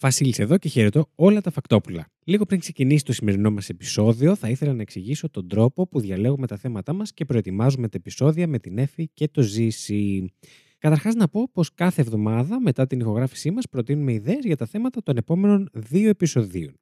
Βασίλη εδώ και χαιρετώ όλα τα φακτόπουλα. Λίγο πριν ξεκινήσει το σημερινό μας επεισόδιο, θα ήθελα να εξηγήσω τον τρόπο που διαλέγουμε τα θέματα μας και προετοιμάζουμε τα επεισόδια με την Εφη και το Ζήση. Καταρχάς, να πω πως κάθε εβδομάδα μετά την ηχογράφησή μας προτείνουμε ιδέες για τα θέματα των επόμενων δύο επεισοδίων.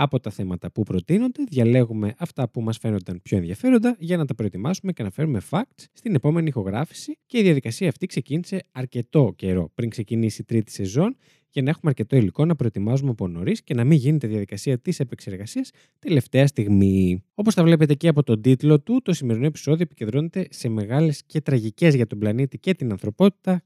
Από τα θέματα που προτείνονται, διαλέγουμε αυτά που μας φαίνονταν πιο ενδιαφέροντα για να τα προετοιμάσουμε και να φέρουμε facts στην επόμενη ηχογράφηση. Και η διαδικασία αυτή ξεκίνησε αρκετό καιρό πριν ξεκινήσει η τρίτη σεζόν για να έχουμε αρκετό υλικό να προετοιμάζουμε από νωρίς και να μην γίνεται διαδικασία της επεξεργασίας τελευταία στιγμή. Όπως τα βλέπετε και από τον τίτλο του, το σημερινό επεισόδιο επικεντρώνεται σε μεγάλες και τραγικές για τον πλανήτη και την ανθρωπότητα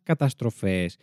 καταστροφές.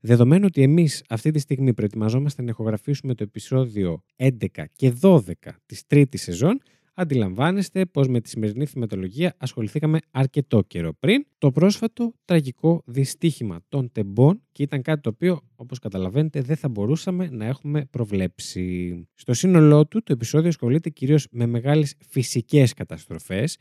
Δεδομένου ότι εμείς αυτή τη στιγμή προετοιμαζόμαστε να ηχογραφήσουμε το επεισόδιο 11 και 12 της τρίτης σεζόν, αντιλαμβάνεστε πως με τη σημερινή θυματολογία ασχοληθήκαμε αρκετό καιρό πριν το πρόσφατο τραγικό δυστύχημα των τεμπών και ήταν κάτι το οποίο, όπως καταλαβαίνετε, δεν θα μπορούσαμε να έχουμε προβλέψει. Στο σύνολό του, το επεισόδιο ασχολείται κυρίως με μεγάλες φυσικές καταστροφές,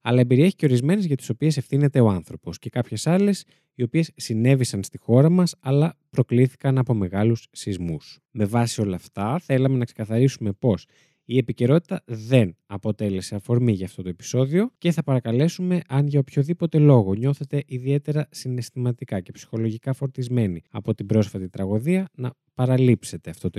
αλλά εμπεριέχει και ορισμένες για τις οποίες ευθύνεται ο άνθρωπος και κάποιες άλλες οι οποίες συνέβησαν στη χώρα μας, αλλά προκλήθηκαν από μεγάλους σεισμούς. Με βάση όλα αυτά, θέλαμε να ξεκαθαρίσουμε πώς η επικαιρότητα δεν αποτέλεσε αφορμή για αυτό το επεισόδιο και θα παρακαλέσουμε αν για οποιοδήποτε λόγο νιώθετε ιδιαίτερα συναισθηματικά και ψυχολογικά φορτισμένοι από την πρόσφατη τραγωδία να παραλείψετε αυτό το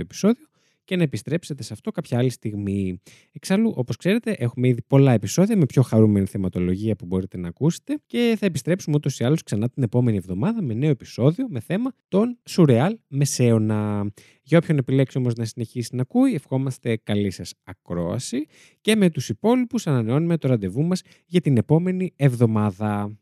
επεισόδιο και να επιστρέψετε σε αυτό κάποια άλλη στιγμή. Εξάλλου, όπως ξέρετε, έχουμε ήδη πολλά επεισόδια με πιο χαρούμενη θεματολογία που μπορείτε να ακούσετε και θα επιστρέψουμε ούτως ή άλλως ξανά την επόμενη εβδομάδα με νέο επεισόδιο με θέμα τον Σουρεάλ Μεσαίωνα. Για όποιον επιλέξει όμως να συνεχίσει να ακούει, ευχόμαστε καλή σας ακρόαση και με τους υπόλοιπους ανανεώνουμε το ραντεβού μας για την επόμενη εβδομάδα.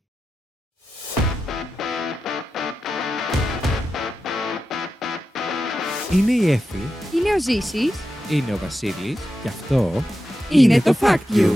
Είναι η Εφη Είναι ο Ζήσης. Είναι ο Βασίλης. και αυτό Είναι το Fact You.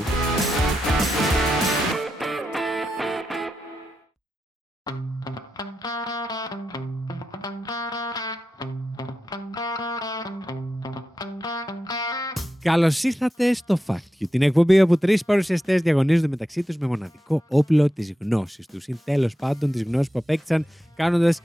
Καλώς ήρθατε στο Fact You, την εκπομπή όπου τρεις παρουσιαστές διαγωνίζονται μεταξύ τους με μοναδικό όπλο της γνώσης τους ή τέλος πάντων της γνώσης που απέκτησαν κάνοντας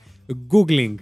Googling.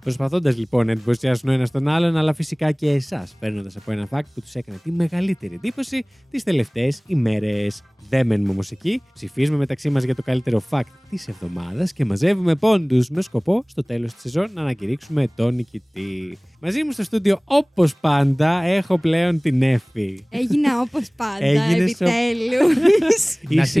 Προσπαθώντας λοιπόν να εντυπωσιάσουν ο ένας τον άλλον, αλλά φυσικά και εσάς, παίρνοντας από ένα fact που τους έκανε τη μεγαλύτερη εντύπωση τις τελευταίες ημέρες. Δεν μένουμε όμως εκεί. Ψηφίζουμε μεταξύ μας για το καλύτερο fact της εβδομάδας και μαζεύουμε πόντους με σκοπό στο τέλος της σεζόν να ανακηρύξουμε τον νικητή. Μαζί μου στο στούντιο, όπως πάντα, έχω πλέον την Εφη. Έγινα όπως πάντα, Έγινες ο- επιτέλους. Να Είσαι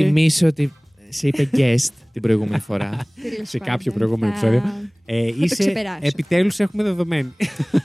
θυμίσω ότι σε είπε guest την προηγούμενη φορά. Τέλος σε κάποιο πάντων, προηγούμενο θα- επεισόδιο. Ε, το είσαι, ξεπεράσω. επιτέλους έχουμε δεδομένη.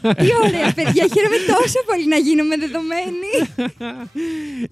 Τι ωραία, παιδιά. Χαίρομαι τόσο πολύ να γίνουμε δεδομένοι.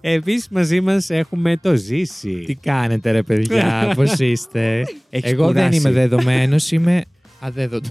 Επίσης μαζί μας έχουμε το Ζήση. Τι κάνετε ρε παιδιά, πώς είστε; Έχεις Εγώ δεν κουράσει. είμαι δεδομένος, είμαι αδέδοτος.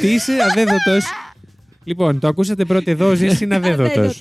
Τι είσαι αδέδοτος; λοιπόν, το ακούσατε πρώτοι εδώ, ο Ζήσης είναι αδέδοτος.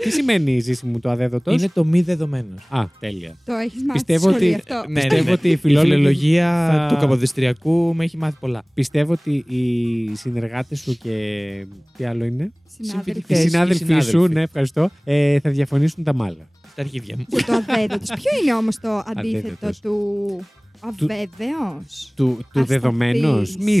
Αδέδοτος. Μμμ. Τι σημαίνει η Ζήση μου το αδέδοτος; Είναι το μη δεδομένος. Α, τέλεια. Το έχεις μάθει Πιστεύω στη σχολή ότι- αυτό. Ναι, Πιστεύω ναι, ναι. ότι η Η φιλόλογη φιλολογία θα- του Καποδιστριακού με έχει μάθει πολλά. Πιστεύω ότι οι συνεργάτες σου και τι άλλο είναι; Συνάδελφοι. Οι Συμφιλικές. συνάδελφοί οι σου, συνάδελφοι. ναι, ευχαριστώ, ε, θα διαφωνήσουν τα μάλα. Στα αρχίδια μου. Για το αδέδοτος. Ποιο είναι όμως το αντίθετο Αδέδοτος. του αβέβαιος. Του, του Ας το δεδομένος, πεις. μη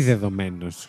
δεδομένος.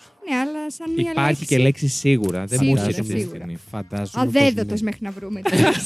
Ναι, αλλά σαν μία Υπάρχει λέξη. και λέξη σίγουρα. Δεν μου Σίγουρα, έρχεται αυτή τη σίγουρα. στιγμή. Φαντάζομαι. πως Αδέδοτος ναι. μέχρι να βρούμε. τη λέξη.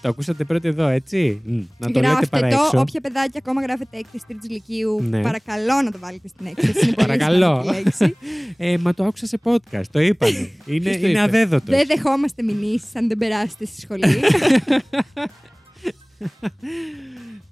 Το ακούσατε πρώτοι εδώ, έτσι; Μμ, Να το λέτε Γράφτε παρά το. έξω. Όποια παιδάκια ακόμα γράφετε έκθεση τρίτη λυκείου, Ναι. παρακαλώ να το βάλετε στην έκθεση. Είναι πολύ Παρακαλώ. σημαντική λέξη. Ε, μα το άκουσα σε podcast, το είπανε. είναι Ποιος το είναι είπε; αδέδοτος. Δεν δεχόμαστε μηνύσεις αν δεν περάσετε στη σχολή.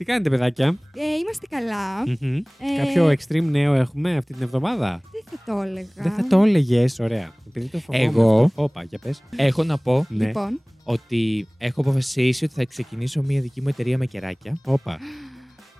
Τι κάνετε, παιδάκια; ε, είμαστε καλά. Μμμ. Ε, Κάποιο extreme νέο έχουμε αυτή την εβδομάδα; Δεν θα το έλεγα. Δεν θα το έλεγες, ωραία. Επειδή το φοβόμαι Εγώ. αυτό. Όπα, για πες. Έχω να πω Ναι, Λοιπόν, ότι έχω αποφασίσει ότι θα ξεκινήσω μια δική μου εταιρεία με κεράκια. όπα.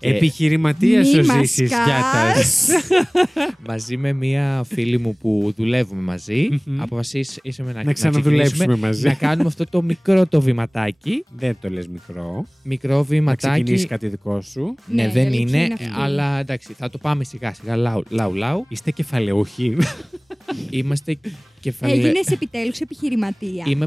Και- Επιχειρηματίας μη ο μας Ζήσης. Γεια σας. κας. μαζί με μία φίλη μου που δουλεύουμε μαζί. Μμμ. Αποφασίσαμε να, Να ξαναδουλέψουμε ξεκινήσουμε, μαζί. Να κάνουμε αυτό το μικρό το βηματάκι. Δεν το λες μικρό. Μικρό Να βηματάκι. ξεκινήσει κάτι δικό σου. Ναι, Ναι, η δεν αλήθεια είναι, είναι αυτή. αλλά εντάξει, θα το πάμε σιγά σιγά. Λαου, λαου, λαου. Είστε κεφαλαιούχοι. Είμαστε κεφαλαί. Έγινε επιτέλους επιχειρηματίας. Είμαι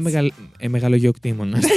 μεγαλ... ε, μεγαλογιοκτήμονας.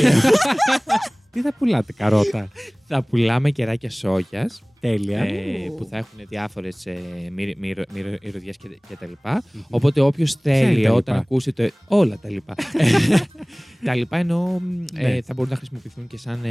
Τι θα πουλάτε, καρότα; θα πουλάμε κεράκια σόγιας Τέλεια. ε, Ου. που θα έχουν διάφορες μυρωδιές και, και τα λοιπά. Μμμ. Οπότε όποιος Ποια είναι θέλει τα όταν λοιπά; ακούσει το. Όλα τα λοιπά. τα λοιπά εννοώ ε, Ναι. θα μπορούν να χρησιμοποιηθούν και σαν ε,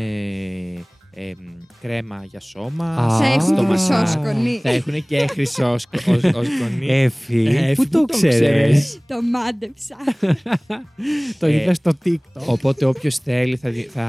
ε, κρέμα για σώμα. Α, Σε έχουν στο και μασάζ. χρυσό σκονί. Θα έχουν και χρυσό σκο- ως- ως σκονί. Εφη, Ε, πού πού το το ξέρεις; ξέρεις; Το μάντεψα. Το Ε, είδα στο TikTok. Οπότε όποιος θέλει θα, δι- θα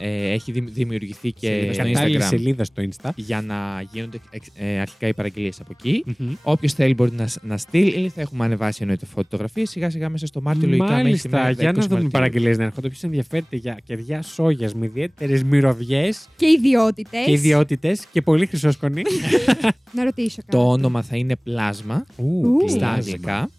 ε, έχει δημ- δημιουργηθεί και στο Κατάλληλη Instagram σελίδα στο Insta. για να γίνονται εξ- ε, αρχικά οι παραγγελίες από εκεί. Μμμ. Όποιος θέλει μπορεί να, να στείλει ή θα έχουμε ανεβάσει εννοείται φωτογραφίες σιγά σιγά μέσα στο Μάρτιο λογικά μέχρι Μάλιστα, σήμερα, για 20 να δούμε Μαρτίου. παραγγελίες να έρχονται. Όποιος ενδιαφέρεται για κεριά σόγιας με ιδιαίτερε μυρωδιές Και ιδιότητες. και ιδιότητες και πολύ χρυσό σκονί. Να ρωτήσω κάτι. Το όνομα θα είναι πλάσμα Ου. στα πλάσμα. αγγλικά.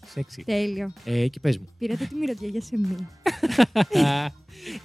Σεξι. Τέλειο. Ε, και πες μου. Πήρατε τη μυρωδιά για σε μη.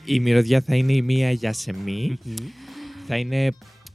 Η μυρωδιά θα είναι η μία για σεμί. Μμμ. θα είναι.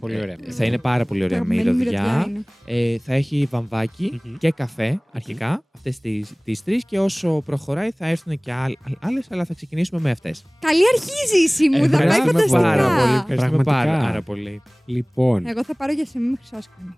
Πολύ ωραία. ε, θα είναι πάρα πολύ ωραία Αγαπημένη μυρωδιά. είναι. Ε, θα έχει βαμβάκι Μμμ. και καφέ αρχικά, αυτές τις, τις τρεις και όσο προχωράει θα έρθουν και άλλ- άλλες, αλλά θα ξεκινήσουμε με αυτές. Καλή αρχή η ζήση μου. Θα πάει Ευχαριστούμε φανταστικά. πάρα πολύ. Ευχαριστούμε Πραγματικά. πάρα, πάρα πολύ. Λοιπόν, Εγώ θα πάρω για σε μη με χρυσό σκονί.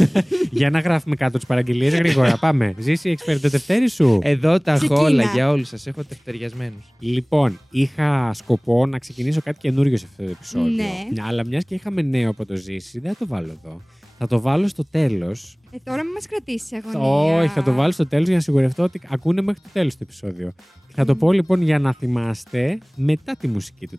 για να γράφουμε κάτω τις παραγγελίες γρήγορα. Πάμε. Ζήσει, έχει φέρει το δευτέρι σου. Εδώ τα έχω Ξεκίνα. όλα για όλους σας. Έχω τευτεριασμένους. Λοιπόν, είχα σκοπό να ξεκινήσω κάτι καινούριο σε αυτό το επεισόδιο. Ναι. Μια- Αλλά μιας και είχαμε νέο από το ζήσει, δεν θα το βάλω εδώ. Θα το βάλω στο τέλος. Ε, τώρα μην μας κρατήσεις αγωνία. Όχι, θα το βάλω στο τέλος για να σιγουρευτώ ότι ακούνε μέχρι το τέλος το επεισόδιο. Θα το Μμ. πω λοιπόν για να θυμάστε μετά τη μουσική του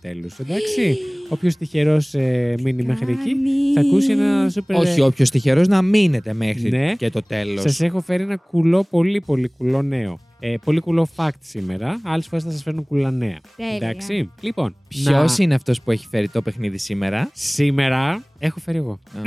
τέλους. Εντάξει; Όποιος τυχερός ε, μείνει μέχρι εκεί, θα ακούσει ένα σούπερ. Όχι, όποιος τυχερός να μείνετε μέχρι Ναι. και το τέλος. Σας έχω φέρει ένα κουλό, πολύ πολύ κουλό νέο. Ε, πολύ κουλό fact σήμερα. Άλλες φορές θα σας φέρνω κουλά νέα. Τέλεια. Εντάξει. Λοιπόν, Ποιος να- είναι αυτός που έχει φέρει το παιχνίδι σήμερα; Σήμερα έχω φέρει εγώ. Α,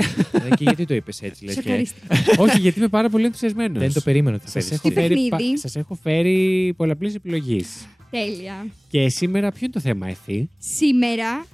ε, και γιατί το είπες έτσι, λες και Σοκαριστικό. Όχι, γιατί είμαι πάρα πολύ ενθουσιασμένος. δεν το περίμενα ότι θα Σα φέρεις. έχω, Τι φέρει, παιχνίδι; σας έχω φέρει πολλαπλής επιλογής. Τέλεια. Και σήμερα ποιο είναι το θέμα, Εθή. Σήμερα,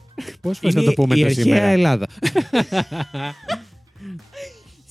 Πώς θα Είναι το πούμε η το αρχαία σήμερα; Ελλάδα.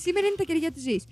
σήμερα είναι τα κεριά του Ζης.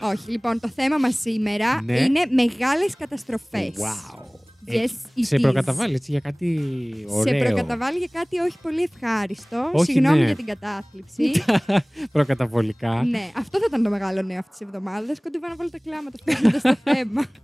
Όχι, λοιπόν, το θέμα μας σήμερα Ναι. είναι μεγάλες καταστροφές. Wow. Yes, Ε, it σε is. προκαταβάλει έτσι για κάτι ωραίο. Σε προκαταβάλει για κάτι όχι πολύ ευχάριστο. Όχι, Συγγνώμη ναι. για την κατάθλιψη. Προκαταβολικά. ναι, αυτό θα ήταν το μεγάλο νέο αυτής της εβδομάδας. Κοντεύω να βάλω τα κλάματα φτάνοντα στο θέμα.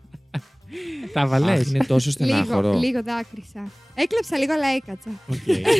Τα βαλέ. Αχ, είναι τόσο λίγο, στενάχωρο. λίγο δάκρυσα. Έκλαψα λίγο, αλλά έκατσα.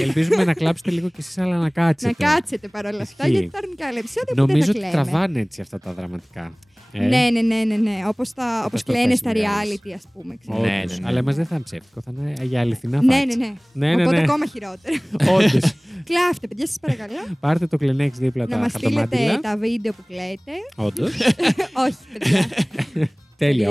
Ελπίζουμε να κλάψετε λίγο κι εσείς, αλλά να κάτσετε. Να κάτσετε παρόλα αυτά, Ισχύει. γιατί θα έρθουν και άλλα επεισόδια που δεν Νομίζω θα ότι κλαίμε. τραβάνε έτσι αυτά τα δραματικά. Ε, Ναι, ναι, ναι, ναι, ναι. Όπως τα, όπως το κλαίνε θες στα μεγάλες. reality, ας πούμε. όντως. ξέρεις. Ναι, ναι, ναι. Αλλά εμάς δεν θα είναι ψεύτικο, θα είναι για αληθινά Ναι, facts. ναι, ναι. ναι, ναι, Οπότε ναι. ακόμα χειρότερα. Όντως. Κλάφτε, παιδιά, σας παρακαλώ. Πάρτε το κλενέξ δίπλα να τα μας στείλετε χαρτομάτιλα. τα βίντεο που κλαίτε. Όντως. Όχι, παιδιά. Τέλεια.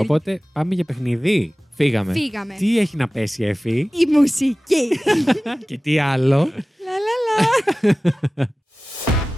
Οπότε πάμε για παιχνίδι. Φύγαμε. Φύγαμε. Τι έχει να πέσει, Εφη; Η μουσική. Και τι άλλο; Λα, λα, λα.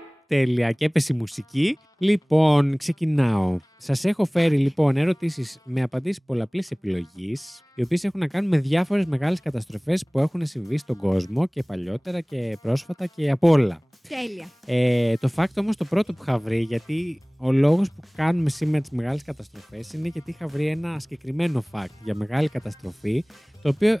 Τέλεια. Και έπεσε η μουσική. Λοιπόν, ξεκινάω. Σας έχω φέρει λοιπόν ερωτήσεις με απαντήσεις πολλαπλής επιλογής, οι οποίες έχουν να κάνουν με διάφορες μεγάλες καταστροφές που έχουν συμβεί στον κόσμο και παλιότερα και πρόσφατα και απ' όλα. Τέλεια. Ε, το fact όμως το πρώτο που είχα βρει, γιατί ο λόγος που κάνουμε σήμερα τις μεγάλες καταστροφές είναι γιατί είχα βρει ένα συγκεκριμένο fact για μεγάλη καταστροφή, το οποίο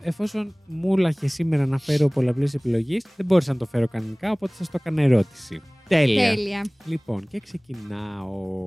εφόσον μου λάχε σήμερα να φέρω πολλαπλές επιλογές, δεν μπόρεσα να το φέρω κανονικά, οπότε σας το έκανα ερώτηση. Τέλεια. Τέλεια. Λοιπόν, και ξεκινάω.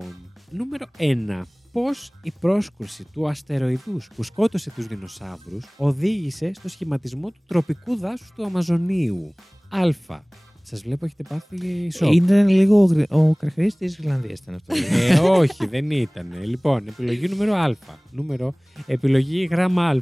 Νούμερο 1. Πώς η πρόσκρουση του αστεροειδούς που σκότωσε τους δεινοσαύρους οδήγησε στο σχηματισμό του τροπικού δάσους του Αμαζονίου. Α. Σας βλέπω έχετε πάθει σοκ. Ήταν λίγο ο, γρ- ο κραχαρής της Ιρλανδίας ήταν αυτό. Ε, όχι, δεν ήταν. Λοιπόν, επιλογή νούμερο Α. Νούμερο, επιλογή γράμμα Α.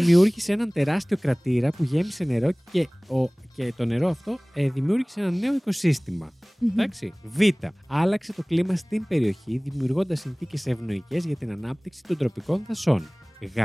Δημιούργησε έναν τεράστιο κρατήρα που γέμισε νερό και, ο, και το νερό αυτό ε, δημιούργησε ένα νέο οικοσύστημα. Εντάξει. Β. Άλλαξε το κλίμα στην περιοχή, δημιουργώντας συνθήκες ευνοϊκές για την ανάπτυξη των τροπικών δασών. Γ.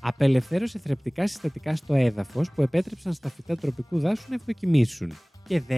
Απελευθέρωσε θρεπτικά συστατικά στο έδαφος που επέτρεψαν στα φυτά τροπικού δάσους να ευδοκιμήσουν. Και Δ.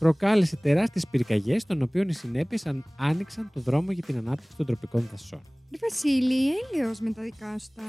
Προκάλεσε τεράστιες πυρκαγιές, των οποίων οι συνέπειες άνοιξαν το δρόμο για την ανάπτυξη των τροπικών δασών. Ρε Βασίλη, έλεος με τα δικά σου τα...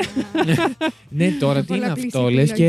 ναι, τώρα τι είναι πολλαπλής αυτό, λες και...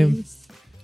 επιλογής.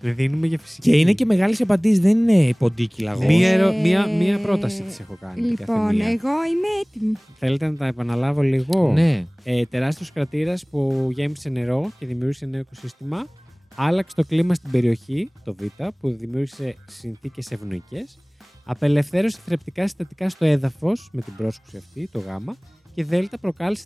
Δίνουμε για φυσική. Και είναι και μεγάλες απαντήσεις, δεν είναι ποντίκι λαγό. Μία, Ε, ερω- μία, μία πρόταση τη έχω κάνει. την Λοιπόν, καθεμία. εγώ είμαι έτοιμη. Θέλετε να τα επαναλάβω λίγο; Ναι. Ε, Τεράστιος κρατήρας που γέμισε νερό και δημιούργησε νέο οικοσύστημα. Άλλαξε το κλίμα στην περιοχή, το Β, που δημιούργησε συνθήκες ευνοϊκές. Απελευθέρωσε θρεπτικά συστατικά στο έδαφος με την πρόσκουση αυτή, το Γ. Και Δ προκάλεσε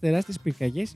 τεράστιες πυρκαγιές,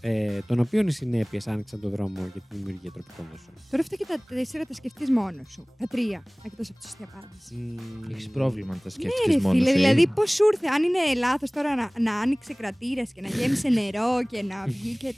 ε, των οποίων οι συνέπειες άνοιξαν τον δρόμο για τη δημιουργία τροπικών δασών. Τώρα αυτά και τα τέσσερα τα σκεφτείς μόνος σου. Τα τρία, εκτός από τη σωστή απάντηση. Έχεις πρόβλημα να τα Ναι, σκέφτεσαι ρε μόνος. φίλε, σου, ε. δηλαδή πώς σου ήρθε, αν είναι λάθος τώρα να, να άνοιξε κρατήρα και να γέμισε νερό και να βγει και.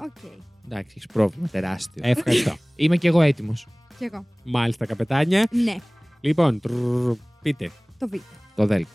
Οκ, Εντάξει, έχεις πρόβλημα τεράστιο. Ε, Ευχαριστώ. Είμαι κι εγώ έτοιμος. κι εγώ. Μάλιστα, καπετάνια. Ναι, Λοιπόν, τρρρρ, πείτε. το Β. Το Δέλτα.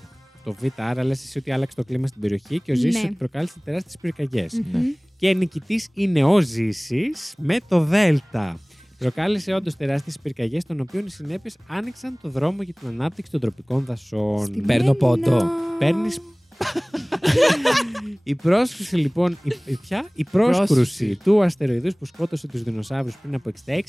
Το Β, άρα λες εσύ ότι άλλαξε το κλίμα στην περιοχή και ο Ζήσης Ναι. ότι προκάλεσε τεράστιες πυρκαγιές. Μμμ. Και νικητής είναι ο Ζήσης με το Δέλτα. Προκάλεσε όντως τεράστιες πυρκαγιές, των οποίων οι συνέπειες άνοιξαν το δρόμο για την ανάπτυξη των τροπικών δασών. Στη Παίρνω Μένα. πόντο. Παίρνεις- η πρόσκρουση λοιπόν, η, η, ποια; η πρόσκρουση Πρόσκρουση. του αστεροειδούς που σκότωσε τους δεινοσαύρους πριν από 66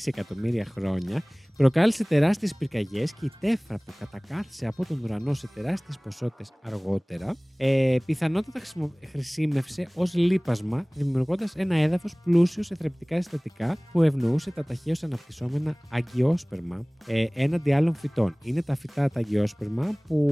εκατομμύρια χρόνια προκάλεσε τεράστιες πυρκαγιές και η τέφρα που κατακάθισε από τον ουρανό σε τεράστιες ποσότητες αργότερα ε, πιθανότατα χρησιμο- χρησιμεύσε ως λίπασμα δημιουργώντας ένα έδαφος πλούσιο σε θρεπτικά συστατικά που ευνοούσε τα ταχαίως αναπτυσσόμενα αγκιόσπερμα ε, έναντι άλλων φυτών. Είναι τα φυτά τα αγκιόσπερμα που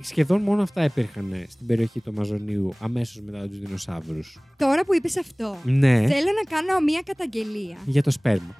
σχεδόν μόνο αυτά υπήρχαν στην περιοχή του Αμαζονίου αμέσως μετά τους δεινοσαύρους. Τώρα που είπες αυτό, Ναι, θέλω να κάνω μία καταγγελία. για το σπέρμα.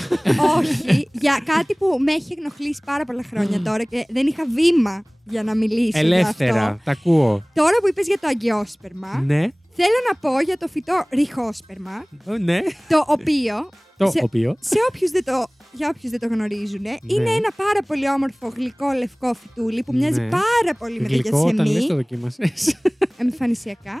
Όχι, για κάτι που με έχει ενοχλήσει πάρα πολλά χρόνια τώρα και δεν είχα βήμα για να μιλήσω. για Ελεύθερα, αυτό. τα ακούω. Τώρα που είπες για το αγκιόσπερμα, Ναι, θέλω να πω για το φυτό ριχόσπερμα, Ω, ναι, το οποίο το Σε- οποίο. σε όποιους δεν το, για όποιους δεν το γνωρίζουν, είναι ένα πάρα πολύ όμορφο γλυκό λευκό φυτούλι που μοιάζει Ναι. πάρα πολύ με το Γλυκό όταν λες γιασεμί, το δοκίμασες. εμφανισιακά,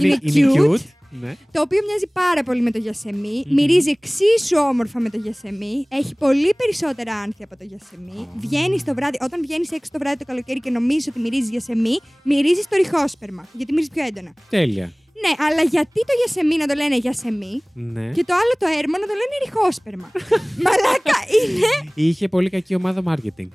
είναι, Είναι cute. Ναι. το οποίο μοιάζει πάρα πολύ με το γιασεμί, Μμμ. μυρίζει εξίσου όμορφα με το γιασεμί, έχει πολύ περισσότερα άνθη από το γιασεμί, Α. βγαίνει το βράδυ, όταν βγαίνεις έξω το βράδυ το καλοκαίρι και νομίζεις ότι μυρίζεις γιασεμί, μυρίζεις το ριχόσπερμα, γιατί μυρίζεις πιο έντονα. Τέλεια. Ναι, αλλά γιατί το γιασεμί να το λένε γιασεμί Ναι. και το άλλο το έρμο να το λένε ριχόσπερμα. Μαλάκα, είναι. Είχε πολύ κακή ομάδα marketing.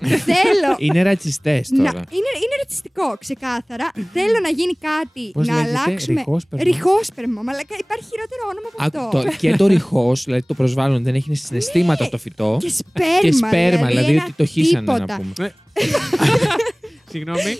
Θέλω Είναι ρατσιστές Να, τώρα. είναι, είναι ρατσιστικό, ξεκάθαρα. Θέλω να γίνει κάτι Πώς να λέγεται, αλλάξουμε. ριχόσπερμα; Ριχόσπερμα. Μαλακά, υπάρχει χειρότερο όνομα από Άκου, αυτό. το- και το ριχό, δηλαδή το προσβάλλον δεν έχει συναισθήματα Ναι. στο φυτό. Και σπέρμα. Και σπέρμα, δηλαδή ένα ότι το χύσανε να τίποτα. πούμε. Συγγνώμη.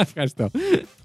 Ευχαριστώ.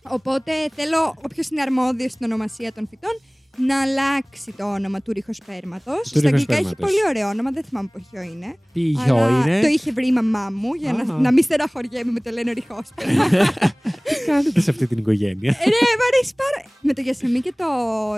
Οπότε θέλω όποιος είναι αρμόδιος στην ονομασία των φυτών να αλλάξει το όνομα του ριχοσπέρματο. Στα αγγλικά έχει ριχοσπέρματος. πολύ ωραίο όνομα, δεν θυμάμαι ποιο είναι. Τι γιο αλλά είναι; το είχε βρει η μαμά μου για να, Α. να μην στεραχωριέμαι με το λένε ριχόσπερμα. Τι κάνετε σε αυτή την οικογένεια. Ε, ναι, μ' αρέσει πάρα. Με το γιασεμί και το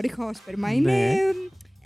ριχόσπερμα είναι.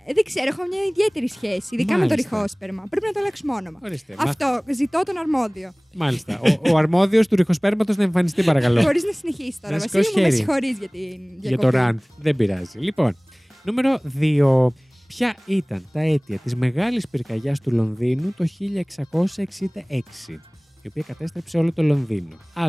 Ναι. ε, Δεν ξέρω, έχω μια ιδιαίτερη σχέση. Ειδικά με το Μάλιστα. ριχόσπερμα. Πρέπει να το αλλάξουμε όνομα. Ορίστε. μα- Αυτό, ζητώ τον αρμόδιο. Μάλιστα. Ο, ο αρμόδιος του ριχοσπέρματο να εμφανιστεί, παρακαλώ. Χωρίς να συνεχίσει τώρα. Να Βασίλη σηκώσει μου, με χέρι. συγχωρείς για την για το διακοπή. ραντ. Δεν πειράζει. Λοιπόν, νούμερο 2. Ποια ήταν τα αίτια της μεγάλης πυρκαγιάς του Λονδίνου το 1666, η οποία κατέστρεψε όλο το Λονδίνο. Α.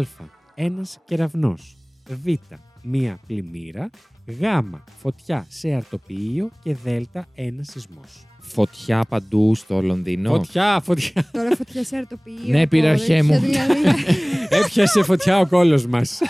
Ένας κεραυνός. Β. Μία πλημμύρα. Γ. Φωτιά σε αρτοποιείο. Και Δ. Ένας σεισμός. Φωτιά παντού στο Λονδίνο. Φωτιά, φωτιά. Τώρα φωτιά σε αρτοποιείο. Ναι, πήρε από αρχέ μου. τέτοια δηλαδή. Έπιασε φωτιά ο κόλος μας.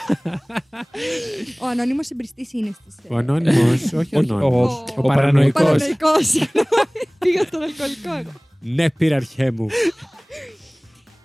Ο ανώνυμος εμπριστή είναι στις. ο ανώνυμος, όχι ο Όχι, ανώνυμος. ο- Ο, ο παρανοϊκός. παρανοϊκός. συγγνώμη. Πήγα στον αλκοολικό εγώ. Ναι, πήρε αρχέ μου.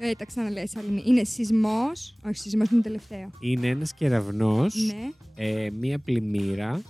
Ε, τα ξαναλες άλλη μία. Είναι σεισμός. Όχι, σεισμός είναι τελευταίο. Είναι ένας κεραυνός, Ναι. ε, μία πλημμύρα,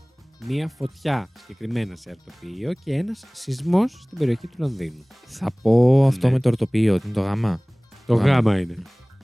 μία φωτιά συγκεκριμένα σε αρτοποιείο και ένας σεισμός στην περιοχή του Λονδίνου. Θα πω αυτό Ναι. με το ορτοποιείο, ότι είναι το γάμα. Το Γάμα. γάμα είναι.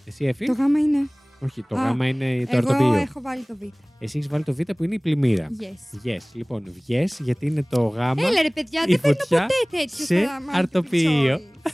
Εσύ, Εφη; Το γάμα είναι. Όχι, το Α, γάμα είναι το Εγώ αρτοποιείο. έχω βάλει το Β. Εσύ έχεις βάλει το β που είναι η πλημμύρα. Yes. Yes. Λοιπόν, yes, γιατί είναι το γάμα Έλα ρε παιδιά, η δεν παίρνω φωτιά ποτέ τέτοιο σε στα multiple αρτοποιείο. choice.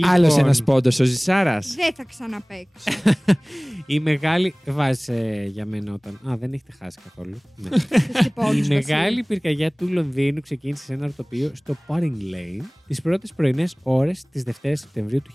Λοιπόν, Άλλο ένας πόντος, ο Ζησάρας. Δεν θα ξαναπαίξω. Η μεγάλη. Βάζει για μένα όταν. Α, δεν έχετε χάσει καθόλου. Ναι. Έχετε πόντους, Η Βασίλη. μεγάλη πυρκαγιά του Λονδίνου ξεκίνησε σε ένα αρτοπείο στο Paring Lane τις πρώτες πρωινές ώρες της Δευτέρας Σεπτεμβρίου του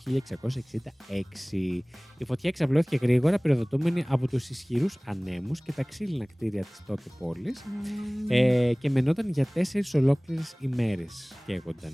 1666. Η φωτιά εξαπλώθηκε γρήγορα, πυροδοτούμενη από τους ισχυρούς ανέμους και τα ξύλινα κτίρια της τότε πόλης Μμμ. ε, και μενόταν για τέσσερις ολόκληρες ημέρες. Καίγονταν.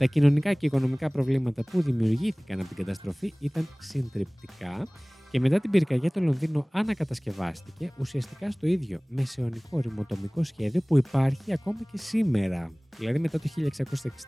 Τα κοινωνικά και οικονομικά προβλήματα που δημιουργήθηκαν από την καταστροφή ήταν συντριπτικά και μετά την πυρκαγιά το Λονδίνο ανακατασκευάστηκε ουσιαστικά στο ίδιο μεσαιωνικό ρημοτομικό σχέδιο που υπάρχει ακόμα και σήμερα. Δηλαδή μετά το 1666,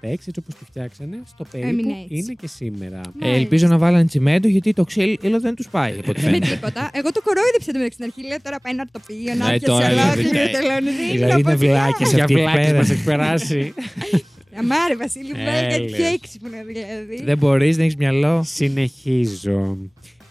έτσι όπως τη φτιάξανε, στο περίπου Έμεινε έτσι. είναι και σήμερα. Ναι. Ε, ελπίζω να βάλανε τσιμέντο γιατί το ξύλο δεν τους πάει. Από ό,τι Με φαίνεται. τίποτα. Εγώ το κορόιδεψα το μεταξύ στην αρχή. Λέω τώρα πάει ένα αρτοπείο, να Ναι, έρθει τώρα σε είναι ολόκληρο παιδιά. το Λονδίνο. Δηλαδή είναι από βλάκες φυλά. αυτοί Για εκεί βλάκες πέρα. μας έχει περάσει. Αμάρε, Βασίλη, μου βγάζει κάτι Έλεος. πιο έξυπνο δηλαδή. Δεν μπορείς να έχεις μυαλό. Συνεχίζω.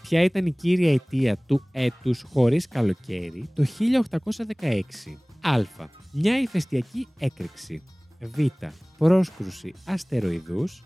Ποια ήταν η κύρια αιτία του έτους χωρίς καλοκαίρι το 1816. Α. Μια ηφαιστειακή έκρηξη. Β. Πρόσκρουση αστεροειδούς.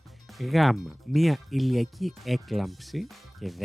Γ. Μια ηλιακή έκλαμψη. Και Δ.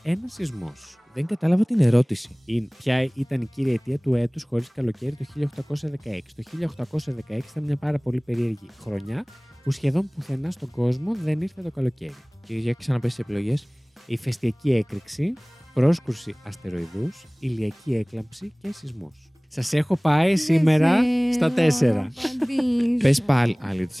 Ένα σεισμός. Δεν κατάλαβα την ερώτηση. Είναι- Ποια ήταν η κύρια αιτία του έτους χωρίς καλοκαίρι το 1816. Το 1816 ήταν μια πάρα πολύ περίεργη χρονιά που σχεδόν πουθενά στον κόσμο δεν ήρθε το καλοκαίρι. Και για ξαναπες τις επιλογές. Ηφαιστειακή έκρηξη, πρόσκρουση αστεροειδούς, ηλιακή έκλαμψη και σεισμός. Σας έχω πάει Δεν σήμερα ξέρω στα να τέσσερα. απαντήσω. Πες πάλι άλλη τις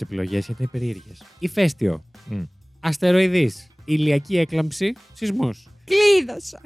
επιλογές γιατί είναι περίεργες. Ηφαίστειο, Μμ. αστεροειδής, ηλιακή έκλαμψη, σεισμός. Κλείδωσα.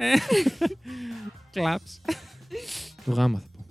Κλαψ. Το γάμα θα πω.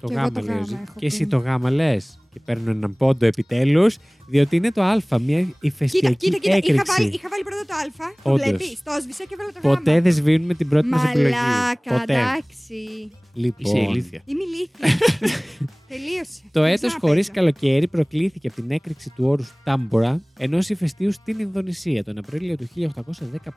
Το Κι εγώ γάμα το λέει ο γάμα Ζη. έχω Και εσύ πει. το γάμα λες. Και παίρνω έναν πόντο επιτέλους, διότι είναι το α, μια Κοίτα, ηφαιστειακή κοίτα, κοίτα. Είχα έκρηξη. βάλει, είχα βάλει πρώτα το Α. Το Όντως. βλέπεις. Το έσβησα και έβαλα το Γ. Ποτέ δεν σβήνουμε την πρώτη μας επιλογή. Μαλάκα, Ποτέ. εντάξει. Λοιπόν, Είσαι ηλίθεια. Είμαι ηλίθια. Τελείωσε. Το Δεν έτος ξαναπέζω. χωρίς καλοκαίρι προκλήθηκε από την έκρηξη του όρους Τάμπορα ενός ηφαιστείου στην Ινδονησία τον Απρίλιο του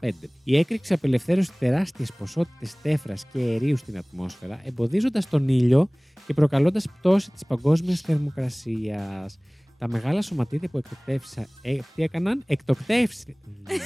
1815. Η έκρηξη απελευθέρωσε τεράστιες ποσότητες τέφρας και αερίου στην ατμόσφαιρα, εμποδίζοντας τον ήλιο και προκαλώντας πτώση της παγκόσμιας θερμοκρασίας. Τα μεγάλα σωματίδια που εκτοκτεύσαν, ε, τι έκαναν, εκτοκτεύσει,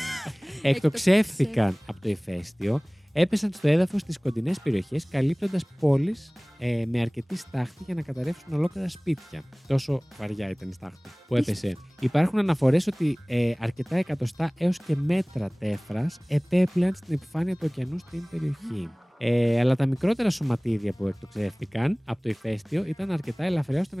εκτοξεύθηκαν από το ηφαίστειο, έπεσαν στο έδαφος στις κοντινές περιοχές, καλύπτοντας πόλεις ε, με αρκετή στάχτη για να καταρρεύσουν ολόκληρα σπίτια. Τόσο βαριά ήταν η στάχτη που έπεσε. Υπάρχουν αναφορές ότι ε, αρκετά εκατοστά έως και μέτρα τέφρας επέπλεαν στην επιφάνεια του ωκεανού στην περιοχή. Ε, αλλά τα μικρότερα σωματίδια που εκτοξεύτηκαν από το ηφαίστειο ήταν αρκετά ελαφριά ώστε να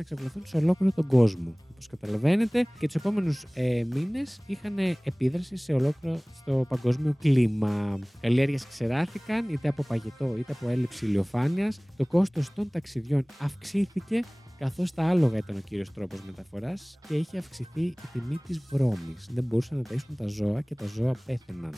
εξαπλωθούν σε ολόκληρο τον κόσμο. Όπως καταλαβαίνετε, και τους επόμενους ε, μήνες είχαν επίδραση σε ολόκληρο στο παγκόσμιο κλίμα. Καλλιέργειε ξεράθηκαν είτε από παγετό είτε από έλλειψη ηλιοφάνειας. Το κόστος των ταξιδιών αυξήθηκε καθώς τα άλογα ήταν ο κύριος τρόπος μεταφοράς και είχε αυξηθεί η τιμή της βρώμης. Δεν μπορούσαν να ταΐσουν τα ζώα και τα ζώα πέθαιναν.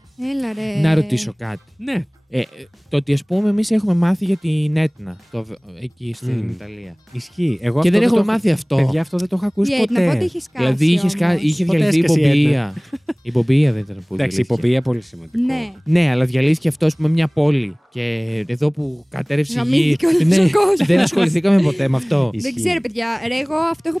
Έλα ρε. Να ρωτήσω κάτι. Ναι, Ε, ε, το ότι ας πούμε εμείς έχουμε μάθει για την Έτνα το, εκεί στην Μμμ. Ιταλία. ισχύει. Εγώ και αυτό δεν έχουμε το- μάθει αυτό. Παιδιά, αυτό δεν το έχω ακούσει Η Έτνα ποτέ. πότε είχες σκάσει. δηλαδή είχες, σκα... όμως; είχε Ποτέ διαλυθεί η έσκασε η Πομπία. η Πομπία δεν ήταν που Εντάξει, η διαλύθηκε. υποπία πολύ σημαντικό. Ναι. Ναι, αλλά διαλύθηκε αυτό ας πούμε μια πόλη. Και εδώ που κατέρευσε η γη. Γαμήθηκε όλος ναι, ο κόσμος. δεν ασχοληθήκαμε ποτέ με αυτό. Ισχύει. Δεν ξέρω, παιδιά. Ρε, εγώ αυτό έχω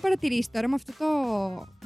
παρατηρήσει τώρα με, αυτό το,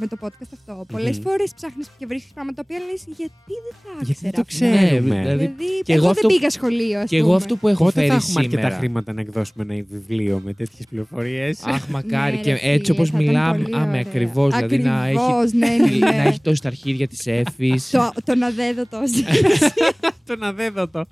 με το podcast αυτό. Πολλές Μμμ. φορές ψάχνεις και βρίσκεις πράγματα τα οποία λες γιατί δεν τα Γιατί δεν ήξερα. το αυτά». Ναι, ξέρουμε. δηλαδή, Δηλαδή, και εγώ, εγώ δεν αυτό- πήγα σχολείο, ας Και εγώ αυτό που έχω Πότε φέρει θα έχουμε σήμερα. αρκετά χρήματα να εκδώσουμε ένα βιβλίο με τέτοιες πληροφορίες. Αχ, μακάρι. Ναι, και ρε, έτσι φίλε, όπως θα ήταν μιλάμε. πολύ Άμε, ωραία. ακριβώς. Δηλαδή να έχει, Ακριβώς, ναι, ναι, ναι. να έχει τόσο τα αρχίδια της Εφης. το, τον αδέδοτο. Τον αδέδοτο.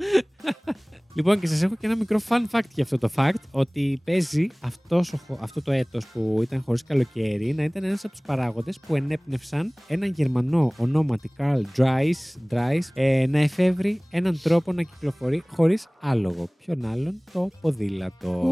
Λοιπόν, και σας έχω και ένα μικρό fun fact για αυτό το fact: ότι παίζει αυτός, ο χο- αυτό το έτος που ήταν χωρίς καλοκαίρι να ήταν ένας από τους παράγοντες που ενέπνευσαν έναν Γερμανό ονόματι Carl Dries, Dries ε, να εφεύρει έναν τρόπο να κυκλοφορεί χωρίς άλογο. Ποιον άλλον, το ποδήλατο.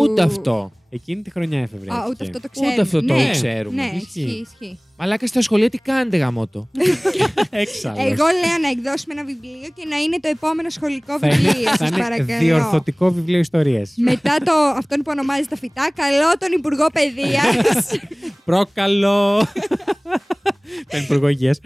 Ούτε αυτό. Εκείνη τη χρονιά εφεύρε. Α, ούτε αυτό το ξέρουμε. Ούτε αυτό το ναι, ξέρουμε. Ναι, Ισχύει. ισχύει, ισχύει. Μαλάκα στα σχολεία τι κάνετε γαμότο. Έξαλλος. Εγώ λέω να εκδώσουμε ένα βιβλίο και να είναι το επόμενο σχολικό θα είναι, βιβλίο. θα Σας είναι παρακαλώ. διορθωτικό βιβλίο ιστορίε. Μετά το αυτόν που ονομάζει τα φυτά, καλώ τον Υπουργό Παιδείας Πρόκαλο. Τον Υπουργό Υγείας.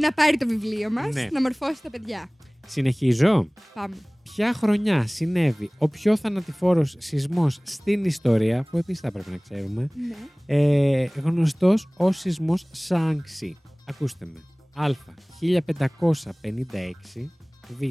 να πάρει το βιβλίο μας, Ναι. να μορφώσει τα παιδιά. Συνεχίζω. Πάμε. Ποια χρονιά συνέβη ο πιο θανατηφόρος σεισμός στην ιστορία, που επίσης θα πρέπει να ξέρουμε, Ναι. ε, γνωστός ως σεισμός Σάνξι. Ακούστε με. Α. 1556. Β.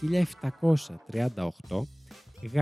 1738. Γ.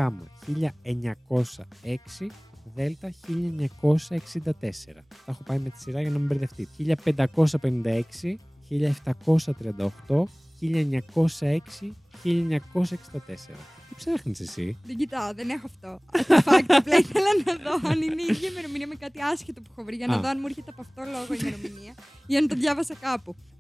1906. Δ. 1964. Τα έχω πάει με τη σειρά για να μην μπερδευτείτε. 1556, 1738, 1906, 1964. Τι ψάχνεις εσύ; Δεν κοιτάω, δεν έχω αυτό. Το fact απλά ήθελα να δω αν είναι η ίδια ημερομηνία με κάτι άσχετο που έχω βρει. Για να Α. δω αν μου έρχεται από αυτό λόγο η ημερομηνία. για να το διάβασα κάπου.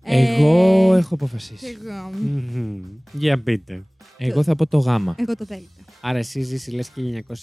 Εγώ Ε, έχω αποφασίσει. Εγώ. Μμμ. Για πείτε. Εγώ θα πω το γάμα. Εγώ το Δέλτα. Άρα εσύ ζήσεις λες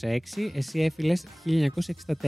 1906, εσύ Εφη λες 1964.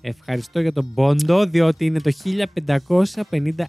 Ευχαριστώ για τον πόντο, διότι είναι το 1556.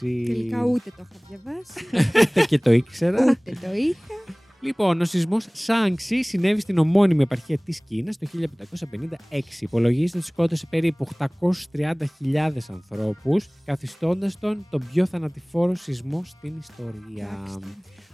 Τελικά ούτε το είχα διαβάσει, Ούτε και το ήξερα. ούτε το είχα. Λοιπόν, ο σεισμός Σάνξι συνέβη στην ομώνυμη επαρχία της Κίνας το 1556. Υπολογίζεται ότι σκότωσε περίπου 830.000 ανθρώπους, καθιστώντας τον τον πιο θανατηφόρο σεισμό στην ιστορία. Εντάξει.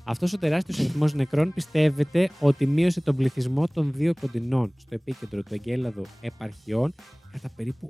Αυτός ο τεράστιος αριθμός νεκρών πιστεύεται ότι μείωσε τον πληθυσμό των δύο κοντινών στο επίκεντρο του εγκέλαδου επαρχιών κατά περίπου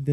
60%.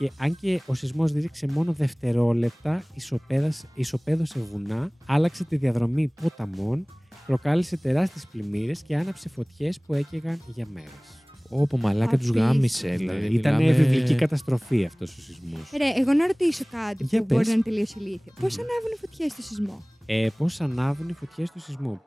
Και αν και ο σεισμός δίρυξε μόνο δευτερόλεπτα, ισοπαίδας- ισοπαίδωσε βουνά, άλλαξε τη διαδρομή ποταμών, προκάλεσε τεράστιες πλημμύρες και άναψε φωτιές που έκαιγαν για μέρες. Όπω μαλάκα τους Απίστευτο. γάμισε. Δηλαδή, Ήταν μιλάμε- βιβλική καταστροφή αυτός ο σεισμός. Ρε, εγώ να ρωτήσω κάτι Για που πες. μπορεί να είναι τελείως ηλίθιο. Πώ Μμμ. ανάβουν οι φωτιές στο σεισμό; Ε, Πώς ανάβουν οι φωτιές του σεισμού;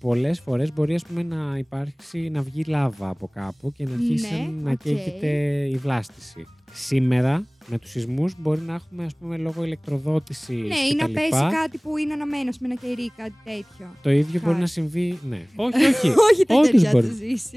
Πολλές φορές μπορεί ας πούμε, να υπάρξει να βγει λάβα από κάπου και να αρχίσει Ναι, να οκ. καίγεται η βλάστηση. Σήμερα με τους σεισμούς μπορεί να έχουμε ας πούμε, λόγω ηλεκτροδότησης. Ναι, και ή να τα πέσει λοιπά. κάτι που είναι αναμένο με ένα κερί, κάτι τέτοιο. Το ίδιο μπορεί Χάρη. να συμβεί. Ναι. όχι, όχι. Όχι τα όντως κεριά μπορεί. του ζήσει.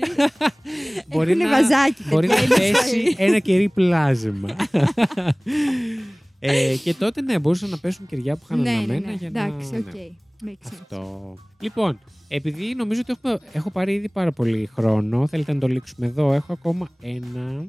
μπορεί Έχουνε να, βαζάκι μπορεί να τέτοια, είναι πέσει ασφαλή. ένα κερί πλάσμα. Ε, και τότε ναι, μπορούσαν να πέσουν κεριά που είχαν Ναι, ναι, αναμένα ναι. για να. Εντάξει, ναι. οκ. Makes sense. Αυτό. Λοιπόν, επειδή νομίζω ότι έχω, έχω πάρει ήδη πάρα πολύ χρόνο, θέλετε να το λήξουμε εδώ. Έχω ακόμα ένα,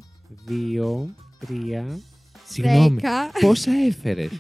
δύο, τρία. Συγγνώμη. Δέκα. Πόσα έφερες;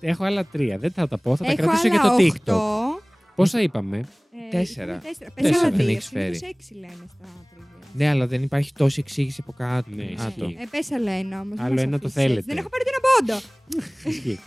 Έχω άλλα τρία. Δεν θα τα πω, θα τα Έχω κρατήσω για άλλα το TikTok. Οκτώ. Πόσα είπαμε; Ε, Τέσσερα. είπαμε Τέσσερα. Τέσσερα Πες άλλα δεν δύο. έχεις φέρει. Συνήθως έξι λένε στα trivia. ναι, αλλά δεν υπάρχει τόση εξήγηση από κάτω. Ναι, Α, ισχύει. το. Ε, πες άλλα ένα όμως. Άλλο ένα το θέλετε. Δεν έχω πάρει την απόντο. Ισχύει.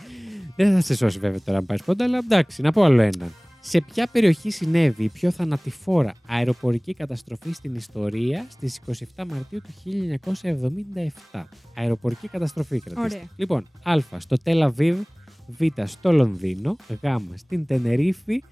Δεν θα σε σώσει βέβαια τώρα αν πάρεις πόντα, αλλά εντάξει, να πω άλλο ένα. Σε ποια περιοχή συνέβη η πιο θανατηφόρα αεροπορική καταστροφή στην ιστορία στις 27 Μαρτίου του 1977. Αεροπορική καταστροφή κρατήστε. Ωραία. Λοιπόν, Α στο Τελαβίβ, Β στο Λονδίνο, Γ στην Τενερίφη,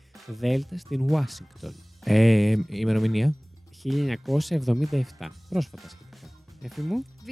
Δ στην Ουάσιγκτον. Ε, η ημερομηνία; 1977. Πρόσφατα σχετικά. Έφη μου. Β.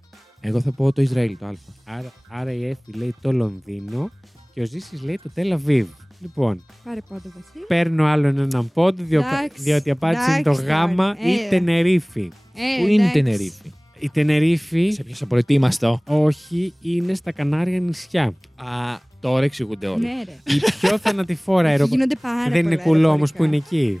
Εγώ θα πω το Ισραήλ, το Α. Άρα, άρα η Εφη λέει το Λονδίνο και ο Ζήσης λέει το Τελαβίβ. Λοιπόν, Πάρε πόντο, Βασίλη. παίρνω άλλον έναν πόντο, διο- Εντάξει, διότι η απάντηση είναι το εντάξει τώρα. γάμα ή Ε. Τενερίφη. Ε, Πού είναι η εντάξει. Τενερίφη; Η Τενερίφη, Σε πιάσα προετοίμαστο. όχι, είναι στα Κανάρια νησιά. Α, τώρα εξηγούνται όλα. Ναι, ρε. Η πιο θανατηφόρα Εκεί αεροπορική. γίνονται πάρα Δεν είναι πολλά κουλό όμως αεροπορικά. που είναι εκεί.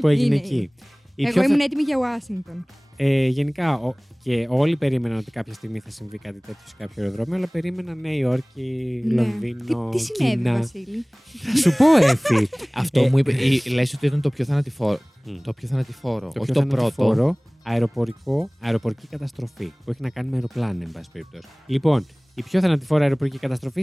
που έγινε Είναι, εκεί. είναι. Η Εγώ πιο ήμουν θα- έτοιμη για Ουάσιγκτον. ε, γενικά ο- και όλοι περίμεναν ότι κάποια στιγμή θα συμβεί κάτι τέτοιο σε κάποιο αεροδρόμιο, αλλά περίμεναν Νέα Υόρκη, Ναι. Λονδίνο, Τι, τι συνέβη, Κίνα. Βασίλη; Θα σου πω, Εφη. Αυτό Ε, μου είπε. η- Λες ότι ήταν το πιο θανατηφόρο. Μμ. Το πιο θανατηφόρο. Το όχι πιο το πρώτο. θανατηφόρο αεροπορικό, αεροπορική καταστροφή που έχει να κάνει με αεροπλάνα, εν πάση περιπτώσει. Λοιπόν, η πιο θανατηφόρα αεροπορική καταστροφή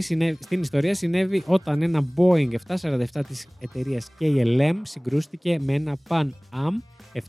συνέβη, στην ιστορία συνέβη όταν ένα Boeing 747 της εταιρείας KLM συγκρούστηκε με ένα Pan Am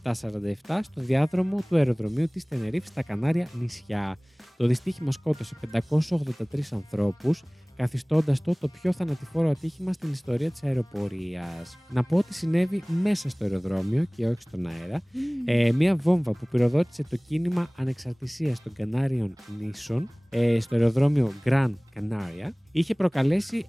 747 στο διάδρομο του αεροδρομίου της Τενερίφη στα Κανάρια νησιά. Το δυστύχημα σκότωσε 583 ανθρώπους, καθιστώντας το το πιο θανατηφόρο ατύχημα στην ιστορία της αεροπορίας. Να πω ότι συνέβη μέσα στο αεροδρόμιο και όχι στον αέρα, ε, μια βόμβα που πυροδότησε το κίνημα ανεξαρτησίας των Κανάριων νήσων ε, στο αεροδρόμιο Gran Canaria είχε προκαλέσει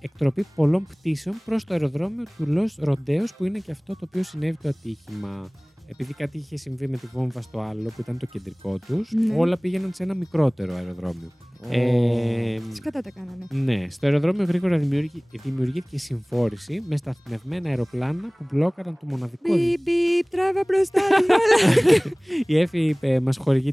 εκτροπή πολλών πτήσεων προς το αεροδρόμιο του Los Rodeos που είναι και αυτό το οποίο συνέβη το ατύχημα. Επειδή κάτι είχε συμβεί με τη βόμβα στο άλλο που ήταν το κεντρικό τους, Ναι. όλα πήγαιναν σε ένα μικρότερο αεροδρόμιο. Ε, Τις κατά τα κάνανε. ναι, στο αεροδρόμιο γρήγορα δημιουργεί- δημιουργήθηκε συμφόρηση με σταθμευμένα αεροπλάνα που μπλόκαραν το μοναδικό Μπιπ, μπιπ, τράβα μπροστά. όλα. Η Εφη είπε, μας χορηγεί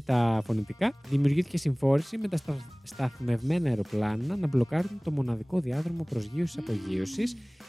τα φωνητικά. Δημιουργήθηκε συμφόρηση με τα στα... σταθμευμένα αεροπλάνα να μπλοκάρουν το μοναδικό διάδρομο προσγείωση-απογείωση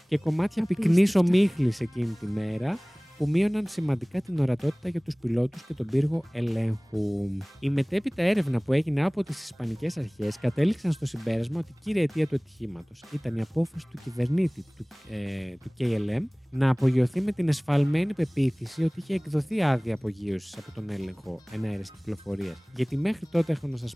και κομμάτια πυκνής Απίστευτο. ομίχλης εκείνη τη μέρα που μείωναν σημαντικά την ορατότητα για τους πιλότους και τον πύργο ελέγχου. Η μετέπειτα έρευνα που έγινε από τις Ισπανικές αρχές κατέληξαν στο συμπέρασμα ότι η κύρια αιτία του ατυχήματος ήταν η απόφαση του κυβερνήτη του, ε, του KLM να απογειωθεί με την εσφαλμένη πεποίθηση ότι είχε εκδοθεί άδεια απογείωσης από τον έλεγχο εναέρεια κυκλοφορίας. Γιατί μέχρι τότε έχω να σας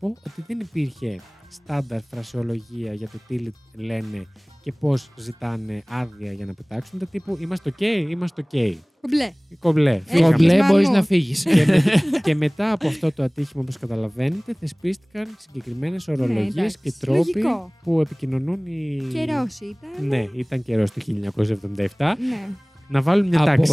πω ότι δεν υπήρχε στάνταρ φρασεολογία για το τι λένε και πώς ζητάνε άδεια για να πετάξουν. Τα τύπου είμαστε OK, είμαστε OK. Κομπλέ. Κομπλέ. Έχει Φύγαμε. Κομπλέ Ευτυχισμό μπορείς μου. να φύγεις. και, με- και μετά από αυτό το ατύχημα, όπως καταλαβαίνετε, θεσπίστηκαν συγκεκριμένες ορολογίες Ναι, εντάξει. και τρόποι Λογικό. που επικοινωνούν οι... Καιρός ήταν. Ναι, ήταν καιρός το 1977. Ναι. Να βάλουν μια τάξη.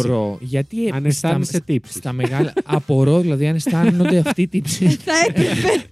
Απορώ. Γιατί Αν αισθάνεσαι στα, τύψεις. στα μεγάλα. Απορώ, δηλαδή, αν αισθάνονται αυτή η τύψη. Θα έπρεπε.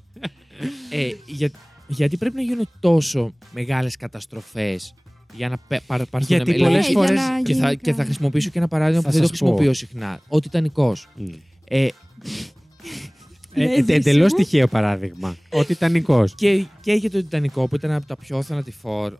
ε, για, γιατί πρέπει να γίνουν τόσο μεγάλες καταστροφές για να πε- παρ, πάρθουν Γιατί με- πολλές Ναι, για φορές- να Και θα, γίνει και θα κάτι. χρησιμοποιήσω και ένα παράδειγμα Θα που δεν το σας πω. χρησιμοποιώ συχνά. Ο Τιτανικό. Μμ. Ε, Ναι, Ε, ζήση Εντελώς μου. τυχαίο παράδειγμα. Ο Τιτανικό. και, και για το Τιτανικό που ήταν από τα πιο θανατηφόρα.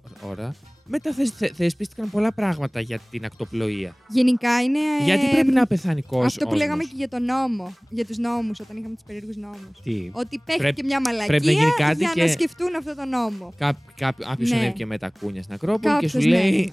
Μετά θε, θε, θεσπίστηκαν πολλά πράγματα για την ακτοπλοεία. Γενικά είναι. γιατί ε, πρέπει να πεθάνει κόσμος. Αυτό που λέγαμε και για τον νόμο. Για τους νόμους, όταν είχαμε τους περίεργους νόμους. Τι; Ότι παίχτηκε Πρέπει- μια μαλακία πρέπει να γίνει κάτι για και- να σκεφτούν αυτό το νόμο. Κάποιος Ναι. ανέβηκε με τα κούνια στην Ακρόπολη και Κάποιος, σου λέει.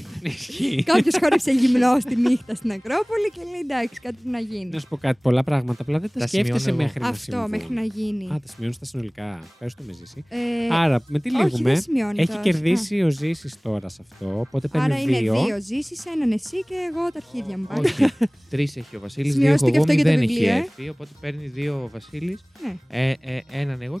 ναι. Ισχύει. Κάποιος χόρεψε γυμνό στη νύχτα στην Ακρόπολη και λέει εντάξει, κάτι πρέπει να γίνει. Να σου πω κάτι, πολλά πράγματα απλά δεν τα, Τα σκέφτεσαι σημειώνω εγώ. μέχρι να Αυτό συμβούν. μέχρι να γίνει. Α, τα σημειώνεις τα συνολικά. Ευχαριστώ με ζήσει. Ε, Άρα, με τι όχι, λίγουμε. δεν σημειώνει Έχει τόσο. κερδίσει ο Ζήσης τώρα σε αυτό, οπότε Α, παίρνεις Άρα είναι δύο. δύο ζήσεις, έναν εσύ και εγώ τα αρχίδια μου. πάλι. Όχι. Τρεις έχει ο Βασίλης, δύο Σημειώστε έχω και εγώ, αυτό για το μηδέν έχει η βιβλίο, ε. Εύη. Οπότε παίρνει δύο ο Βασίλης, Ναι, ε, ε, έναν εγώ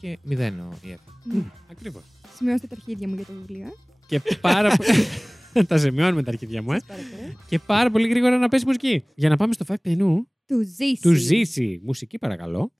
και μηδέν ο η Εύη. Ακριβώς. σημειώστε τα αρχίδια μου για το βιβλίο. ε. Και πάρα πολύ. τα σημειώνουμε τα αρχίδια μου, ε. Σας παρακαλώ. Και πάρα πολύ γρήγορα να πέσει μουσική. Για να πάμε στο fact ενού Του ζήσει. του Ζήση. Μουσική, παρακαλώ.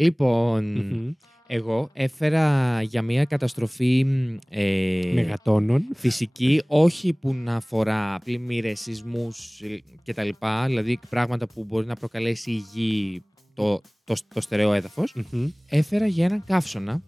Λοιπόν, Μμμ. εγώ έφερα για μια καταστροφή μ, ε, Μεγατόνων. φυσική, όχι που να αφορά πλημμύρες, σεισμούς ε, κτλ. Δηλαδή πράγματα που μπορεί να προκαλέσει η γη το, το, το στερεό έδαφος. Μμμ. Έφερα για έναν καύσωνα,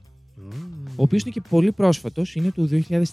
ο οποίος είναι και πολύ πρόσφατος, είναι του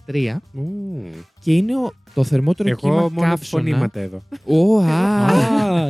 2003 Ου. και είναι ο- το θερμότερο Εγώ κύμα μόνο καύσωνα. φωνήματα εδώ. Ω, α.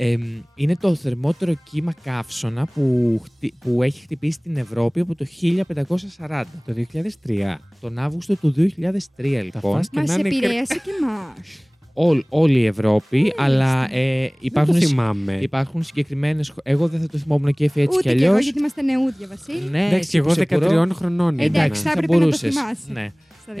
Α, ή. Εμ, είναι το θερμότερο κύμα καύσωνα που, χτι- που έχει χτυπήσει την Ευρώπη από το 1540. Το 2003. Τον Αύγουστο του 2003, λοιπόν. φας και Μα να είναι επηρέασε και εμάς. Όλ, όλη η Ευρώπη, Μάλιστα. αλλά ε, Δεν υπάρχουν, το συ- θυμάμαι. υπάρχουν συγκεκριμένες. Εγώ δεν θα το θυμόμουν και έφυγε έτσι Ούτε κι κι εγώ, αλλιώς. γιατί είμαστε νεούδια, Βασίλη. Ναι, Εντάξει, εγώ σε μπορώ- 13 χρονών. Εντάξει, ήμουνα. θα έπρεπε να το μπορούσες. θυμάσαι. Ναι. Στα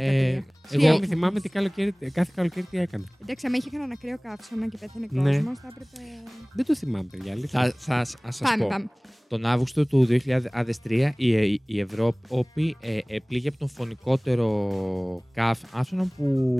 Ε, 13. εγώ- Εγώ θυμάμαι τι καλοκαίρι, κάθε καλοκαίρι τι έκανα. Εντάξει, αν είχε κανένα ακραίο καύσωνα και πέθανε Ναι. κόσμος, θα έπρεπε. Δεν το θυμάμαι, παιδιά. αλήθεια. Θα, θα, θα σας Πάμε, πω. πάμε. Τον Αύγουστο του 2003 η, η, η Ευρώπη ε, ε, πλήγει από τον φωνικότερο καύσωνα που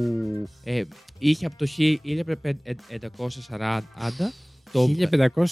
ε, είχε από το 1540 το,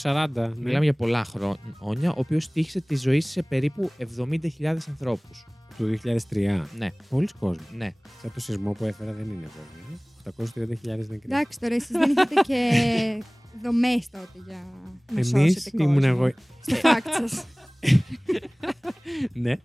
1540. ναι. Μιλάμε για πολλά χρόνια, ο οποίος τύχησε τη ζωή σε περίπου 70.000 ανθρώπους. Του 2003. Ναι, Πολλοί κόσμοι. ναι. Σαν το σεισμό που έφερα δεν είναι βέβαια. 830.000 νεκροί. Εντάξει, τώρα εσείς δεν είχατε και δομές τότε για να Εμείς σώσετε κόσμο. ήμουν εγώ. Στο fact σας. ναι.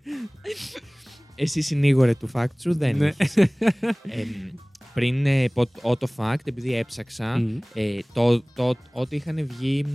Εσύ συνήγορε του fact σου, δεν ναι. είχες. Εμ, πριν ε, πω το το fact, επειδή έψαξα, Μμ. ε, το, το, ότι είχαν βγει μ,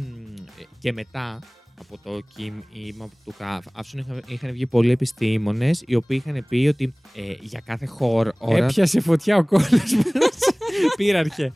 ε, και μετά από το κύμα του καύσωνα είχαν, είχαν βγει πολλοί επιστήμονες οι οποίοι είχαν πει ότι ε, για κάθε χώρα ώρα, Έπιασε φωτιά ο κόλλος μας. Πήραρχε.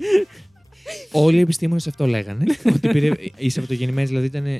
όλοι οι επιστήμονες αυτό λέγανε ότι πήρε, οι σαββατογεννημένες δηλαδή ήταν Ναι,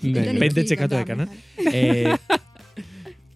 Ήταν ναι. εκεί 5% κοντά έκανα. μετά. ε,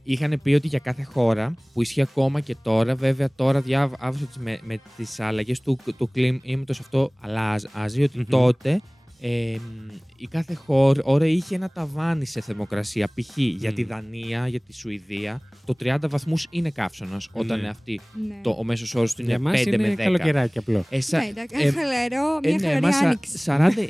είχαν πει ότι για κάθε χώρα που ισχύει ακόμα και τώρα, βέβαια τώρα διάβασα ότι με, με τις αλλαγές του, του κλίματος αυτό αλλάζει, ότι Μμμ. τότε ε, μ, η κάθε χώρα ώρα είχε ένα ταβάνι σε θερμοκρασία. Π.χ. για τη Μμ. Δανία, για τη Σουηδία, το 30 βαθμούς είναι καύσωνας, όταν Ναι. αυτή Ναι. το, ο μέσος όρος του Για είναι εμάς 5 είναι με 10. καλοκαιράκι απλό. Εσα, Ναι, εντάξει, ε, ένα χαλαρό, ε, μια ναι, χαλαρή εμάς σα- άνοιξη. 40,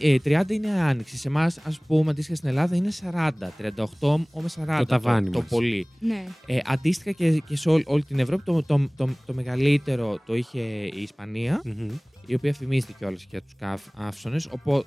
ε, 30 είναι άνοιξη. Σε εμάς, ας πούμε, αντίστοιχα στην Ελλάδα είναι 40. 38 με 40. Το ταβάνι το, μας. πολύ. Ναι. Ε, αντίστοιχα και, και σε όλη, όλη την Ευρώπη, το, το, το, το μεγαλύτερο το είχε η Ισπανία, Μμμ. Η οποία φημίζεται κιόλας για τους καύσονε.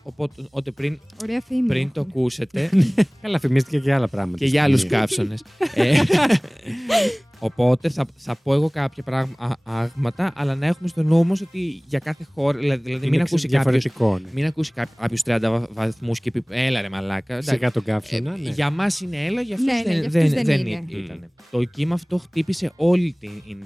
Οπότε, οπότε πριν, Ωραία φήμη. πριν το έχουν. ακούσετε, Καλά, φημίστηκε και για άλλα πράγματα. και για άλλους στην καύσονε. ε, οπότε θα, θα πω εγώ κάποια πράγματα, αλλά να έχουμε στο νου μας ότι για κάθε χώρα. Δηλαδή, δηλαδή Είναι μην ξε- ακούσει κάποιο. διαφορετικό. ναι. Μην ακούσει κάποιους 30 βαθμούς και πει Έλα ρε μαλάκα. Εντάξει, Σιγά τον καύσωνα. Ε, ναι. Για μας είναι έλα, για αυτούς Ναι, ναι, δεν, για αυτούς δεν, δεν δεν είναι. ήταν. Το κύμα αυτό χτύπησε όλη την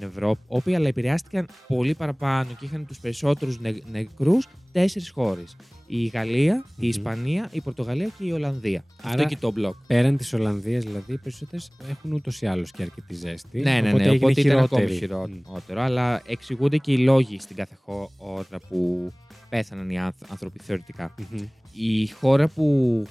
Ευρώπη, αλλά επηρεάστηκαν πολύ παραπάνω και είχαν τους περισσότερους νε, νεκρούς τέσσερις χώρες. Η Γαλλία, η Μμμ. Ισπανία, η Πορτογαλία και η Ολλανδία. Αυτό Άρα- και το μπλοκ. Πέραν της Ολλανδίας, δηλαδή, οι περισσότερες έχουν ούτως ή άλλως και αρκετή ζέστη. Ναι, ναι, οπότε ναι. έγινε Οπότε ήταν ακόμη χειρότερη. χειρότερο. Αλλά εξηγούνται και οι λόγοι στην κάθε χώρα που πέθαναν οι άνθρω- άνθρωποι θεωρητικά. Μμμ. Η χώρα που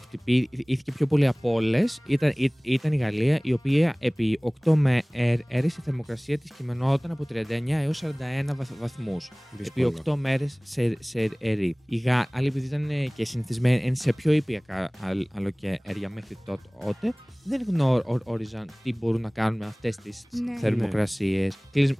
χτυπήθηκε πιο πολύ από όλες ήταν, ή- ήταν η Γαλλία, η οποία επί 8 μέρε η θερμοκρασία της κειμενόταν από 39 έως 41 βαθμούς. Επί Δύσκολο. 8 μέρες σε, σε ερή. Οι Γάλλοι, επειδή ήταν ε, και συνηθισμένοι σε πιο ήπια καλοκαίρια μέχρι τότε, δεν γνώριζαν τι μπορούν να κάνουν με αυτές τις Ναι. θερμοκρασίες.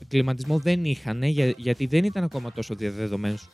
Κλιματισμό δεν είχαν, για- γιατί δεν ήταν ακόμα τόσο διαδεδομένος.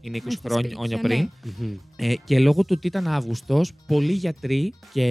Είναι 20 Μες στα χρόνια σπίτια, πριν. ναι. Μμμ. Ε, και λόγω του ότι ήταν Αύγουστος, πολλοί γιατροί και,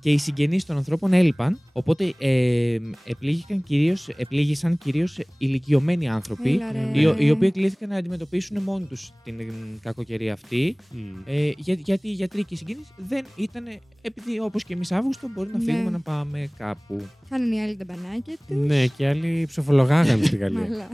και οι συγγενείς των ανθρώπων έλειπαν. Οπότε ε, επλήγηκαν κυρίως, επλήγησαν κυρίως ηλικιωμένοι άνθρωποι, Έλα, ρε. οι, ο- οι οποίοι κλήθηκαν να αντιμετωπίσουν μόνοι τους την ε, κακοκαιρία αυτή. Μμ. Ε, για, γιατί οι γιατροί και οι συγγενείς δεν ήταν. Επειδή όπως και εμείς Αύγουστο, μπορεί να Ναι. φύγουμε να πάμε κάπου. Κάνουν οι άλλοι τα μπανάκια τους. Ναι, και άλλοι ψοφολογάγανε στη Γαλλία.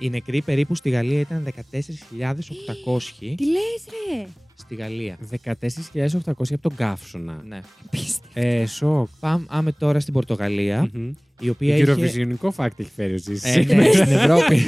Μαλάκα. Οι νεκροί περίπου στη Γαλλία ήταν 14.800 Τι λες, ρε; στη Γαλλία. 14.800 από τον καύσωνα. Ναι. Απίστευτο. Ε, σοκ. Πάμε τώρα στην Πορτογαλία, Μμμ. η οποία είχε... Eurovisionικό fact έχει φέρει ο Ζήσης. Ε, ναι, στην Ευρώπη.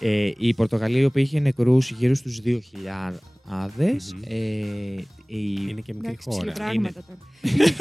ε, η Πορτογαλία, η οποία είχε νεκρούς γύρω στους 2.000. Μμμ. ε, η, Είναι και μικρή Εντάξει, χώρα. ψιλοπράγματα τώρα.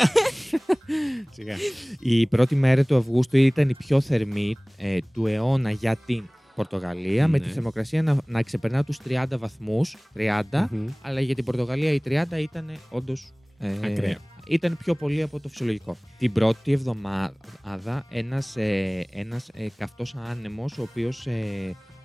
Σιγά. η πρώτη μέρα του Αυγούστου ήταν η πιο θερμή ε, του αιώνα για την Πορτογαλία, με Ναι. τη θερμοκρασία να, να ξεπερνά τους 30 βαθμούς, 30, Μμμ. αλλά για την Πορτογαλία οι 30 ήταν όντως ε, Ακραία. Ήταν πιο πολύ από το φυσιολογικό. Την πρώτη εβδομάδα ένας, ε, ένας ε, καυτός άνεμος, ο οποίος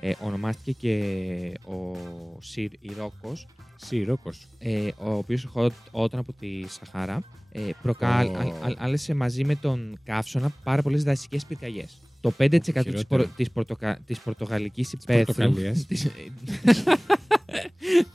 ε, ε, ονομάστηκε και ο Σιρ Ιρόκος, Σιρόκος. ε, ο οποίος ερχόταν από τη Σαχάρα, ε, προκάλεσε μαζί με τον καύσωνα πάρα πολλές δασικές πυρκαγιές. Το 5% της, χειρότερο. πορ, της, πορτοκα, της πορτογαλικής υπαίθρου... Πορτοκαλίας. της-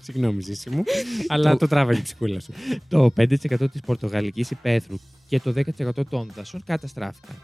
Συγγνώμη, Ζήση μου. Αλλά το τράβαγε η ψυχούλα σου. το 5% της πορτογαλικής υπαίθρου και το 10% των δασών καταστράφηκαν.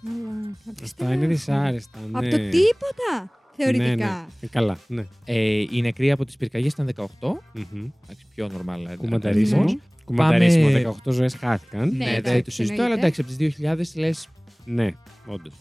Μαλάκα, Αυτά απίστευτα. είναι δυσάρεστα. Ναι. Από το τίποτα. Θεωρητικά. Ναι, ναι. Ε, καλά, ναι. Ε, οι νεκροί από τις πυρκαγιές ήταν 18, Μμμ. εντάξει, πιο normal. ε, Κουμανταρίσιμο. αριθμός. Κουμανταρίσιμο. Πάμε- 18 ζωές χάθηκαν. Ναι, Ναι, δεν εντάξει, το συζητώ, εννοείται. αλλά εντάξει, από τις 2000 λες Ναι, όντως.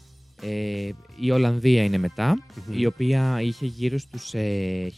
Ε, η Ολλανδία είναι μετά, η οποία είχε γύρω στους ε,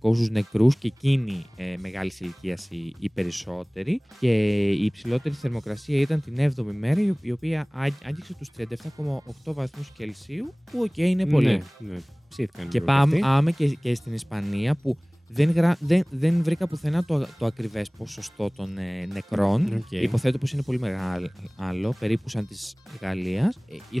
1.500 νεκρούς και εκείνη ε, μεγάλης ηλικίας οι, οι περισσότεροι και η υψηλότερη θερμοκρασία ήταν την 7η μέρα η, η οποία άγ- άγγιξε τους 37,8 βαθμούς Κελσίου που οκ είναι πολύ. Ναι, ναι. Ψήθηκαν Και λίγο πάμε αυτοί. άμε και, και στην Ισπανία που δεν, γρα, δεν, δεν βρήκα πουθενά το, το ακριβές ποσοστό των ε, νεκρών. Οκ. Υποθέτω πως είναι πολύ μεγάλο, περίπου σαν της Γαλλίας. Ε, οι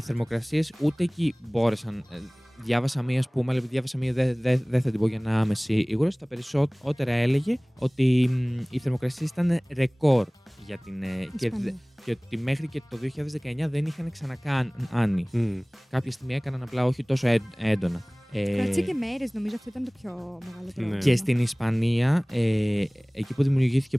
θερμοκρασίες ούτε εκεί μπόρεσαν... ε, Διάβασα μία, ας πούμε, αλλά επειδή διάβασα μία, δεν δε, δεν θα την πω για να είμαι σίγουρος. Στα περισσότερα έλεγε ότι μ, οι θερμοκρασίες ήταν ρεκόρ για την. ε, και, Ισπανία. δε- και ότι μέχρι και το 2019 δεν είχαν ξανακάνει. Μμ. Κάποια στιγμή έκαναν απλά όχι τόσο έντ- έντονα. Ε, Κράτησε και μέρες, νομίζω αυτό ήταν το πιο μεγάλο Ναι. πρόβλημα. και στην Ισπανία, ε, εκεί που δημιουργήθηκε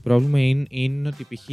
πρόβλημα είναι, είναι ότι π.χ.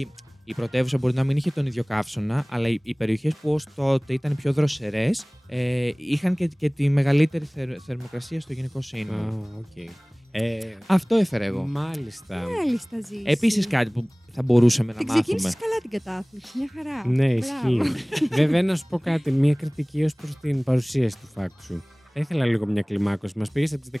η πρωτεύουσα μπορεί να μην είχε τον ίδιο καύσωνα, αλλά οι, οι περιοχές που ως τότε ήταν πιο δροσερές ε, είχαν και, και τη μεγαλύτερη θερ- θερμοκρασία στο γενικό Α, σύνολο. οκ. Ε, Αυτό έφερε εγώ. Μάλιστα. Μάλιστα ζήσει. Επίσης κάτι που θα μπορούσαμε να Την μάθουμε. ξεκίνησε καλά την κατάθλιψη. Μια χαρά. Ναι, Μπράβο. ισχύει. Βέβαια, να σου πω κάτι. Μία κριτική ως προς την παρουσίαση του φάκτου σου. Θα ήθελα λίγο μια κλιμάκωση. Μας πήγες από τις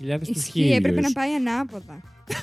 14.000 στους Ισχύει, έπρεπε να πάει ανάποδα.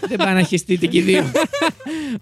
Δεν πάει να χεστείτε και οι δύο.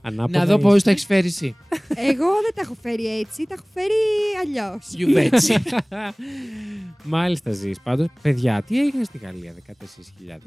Ανάποδα να δω ή- πώς το έχεις φέρει εσύ. Εγώ δεν τα έχω φέρει έτσι, τα έχω φέρει αλλιώς. Γιουβέτσι. Μάλιστα ζεις. Πάντως, παιδιά, τι έγινε στη Γαλλία 14.000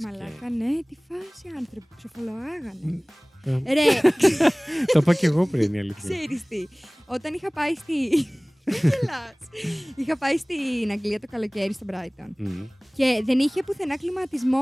Μαλάκα, ναι, τι φάση άνθρωποι, ψοφολογάγανε. και... Ρε, το είπα και εγώ πριν η αλήθεια. ξέρεις τι. Όταν είχα πάει στη. Γελάς. είχα πάει στην Αγγλία το καλοκαίρι στο Brighton. Μμ. Και δεν είχε πουθενά κλιματισμό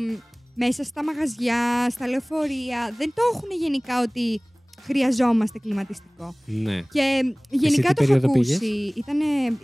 μ, μέσα στα μαγαζιά, στα λεωφορεία. Δεν το έχουν γενικά ότι χρειαζόμαστε κλιματιστικό. Ναι, Και μ, γενικά τι το έχω περίοδο ακούσει. Ήταν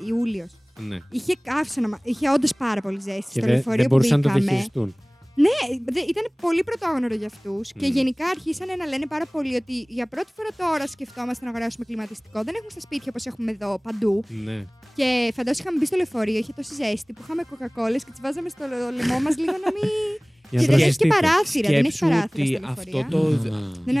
Ιούλιος. ναι. Είχε καύσωνα, είχε όντως πάρα πολύ ζέστη Και στο δεν λεωφορείο δεν που μπορούσαν να το μπήκαμε. διαχειριστούν. Ναι, δε- ήταν πολύ πρωτόγνωρο για αυτούς. Και Μμ. γενικά αρχίσανε να λένε πάρα πολύ ότι για πρώτη φορά τώρα σκεφτόμαστε να αγοράσουμε κλιματιστικό. Δεν έχουμε στα σπίτια όπως έχουμε εδώ παντού. Ναι. Και φαντάζομαι είχαμε μπει στο λεωφορείο, είχε τόση ζέστη που είχαμε κοκακόλε και τις βάζαμε στο λαιμό μας λίγο να μην Για Και να δεν έχει και δραστείτε. παράθυρα. Δεν έχει Σκέψου παράθυρα ότι στη αυτό λεωφορεία. το. Δεν Για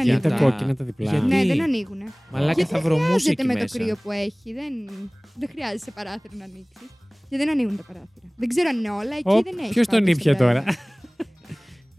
ανοίγουν. τα τα- κόκκινα τα διπλά. Γιατί- Ναι, δεν ανοίγουν. Μαλάκα Και θα βρομούσε Χρειάζεται εκεί με το μέσα. κρύο που έχει. Δεν, δεν χρειάζεται παράθυρο να ανοίξεις. Και δεν ανοίγουν τα παράθυρα. Δεν ξέρω αν είναι όλα. Εκεί Οπ, δεν έχει. ποιος τον πάντως ήπια το τώρα;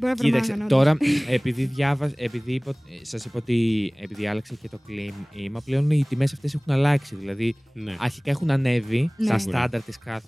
πράγμα. Μπορεί να Κοίταξε, βρωμάγαν, τώρα επειδή διάβασα, επειδή είπα, ε, σας είπα ότι επειδή άλλαξε και το κλίμα, πλέον οι τιμές αυτές έχουν αλλάξει. Δηλαδή, Ναι. αρχικά έχουν ανέβει Ναι. στα Σίγουρα. στάνταρ της κάθε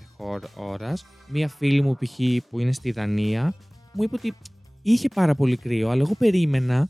ώρας. Μία φίλη μου, π.χ. που είναι στη Δανία, μου είπε ότι είχε πάρα πολύ κρύο, αλλά εγώ περίμενα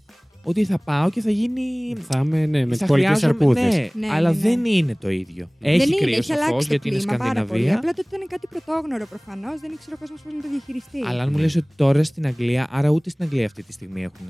ότι θα πάω και θα γίνει. Θα είμαι ναι, με θα τις πολιτικές χρειάζομαι- αρκούδε. Ναι, Ναι, αλλά ναι, ναι. δεν είναι το ίδιο. Δεν Έχει δεν είναι, κρύο έχει αλλάξει σαφώς το γιατί είναι κλίμα πάρα πολύ. Σκανδιναβία. Απλά τότε ήταν κάτι πρωτόγνωρο προφανώς. Δεν ήξερε ο κόσμος πώς να το διαχειριστεί. Αλλά αν μου λες ότι τώρα στην Αγγλία, άρα ούτε στην Αγγλία αυτή τη στιγμή έχουν.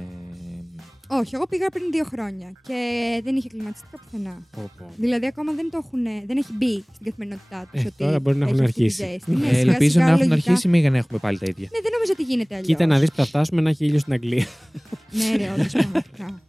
Όχι, εγώ πήγα πριν δύο χρόνια και δεν είχε κλιματιστικά πουθενά. Πω, πω. Δηλαδή ακόμα δεν το έχουν, δεν έχει μπει στην καθημερινότητά τους. Ε, ότι τώρα μπορεί να έχει έχουν αυτή τη αρχίσει. ζέστη. Ναι, Ε, σιγά ελπίζω σιγά να έχουν λογικά- αρχίσει, μην να έχουμε πάλι τα ίδια. Ναι, δεν νομίζω ότι γίνεται αλλιώς. Κοίτα να δεις που θα φτάσουμε να έχει ήλιο στην Αγγλία. Ναι, ρε, όντως, πραγματικά.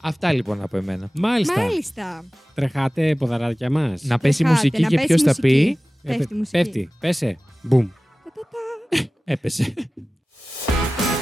Αυτά λοιπόν από εμένα. Μάλιστα. Μάλιστα. Τρεχάτε ποδαράκια μας. Να πέσει η Τρεχάτε, μουσική να και πέσει ποιος θα μουσική. πει. Πέφτει η μουσική. Πέφτει. Πέσε. Μπουμ. Τα-τα-τα. Έπεσε.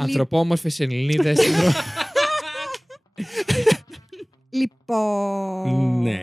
Ανθρωπόμορφες Ελληνίδες. Λοιπόν. Ναι.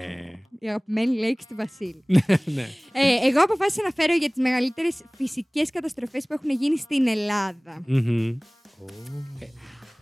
Η αγαπημένη λέξη του Βασίλη. ναι. Ε, εγώ αποφάσισα να φέρω για τις μεγαλύτερες φυσικές καταστροφές που έχουν γίνει στην Ελλάδα. Μμμ. Ε,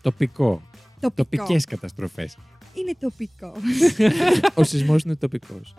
Τοπικό. Τοπικό. Τοπικές καταστροφές. Είναι τοπικό. Ο σεισμός είναι τοπικός.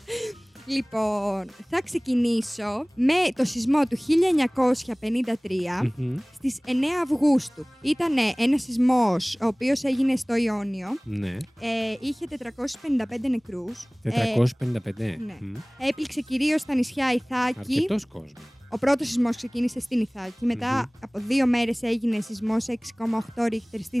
Λοιπόν, θα ξεκινήσω με το σεισμό του 1953 στις 9 Αυγούστου. Ήταν ένας σεισμός ο οποίος έγινε στο Ιόνιο. Ναι. Ε, είχε 455 νεκρούς. 455. ναι. Μμ. Ε, έπληξε κυρίως στα νησιά Ιθάκη. Αρκετός κόσμος. Ο πρώτος σεισμός ξεκίνησε στην Ιθάκη. Μετά Μμμ. από δύο μέρες έγινε σεισμός 6,8 ρίχτερ στη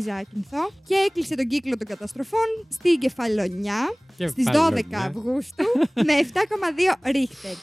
Ζάκυνθο και έκλεισε τον κύκλο των καταστροφών στην Κεφαλονιά στις 12 Κεφαλονιά. Αυγούστου με 7,2 ρίχτερ.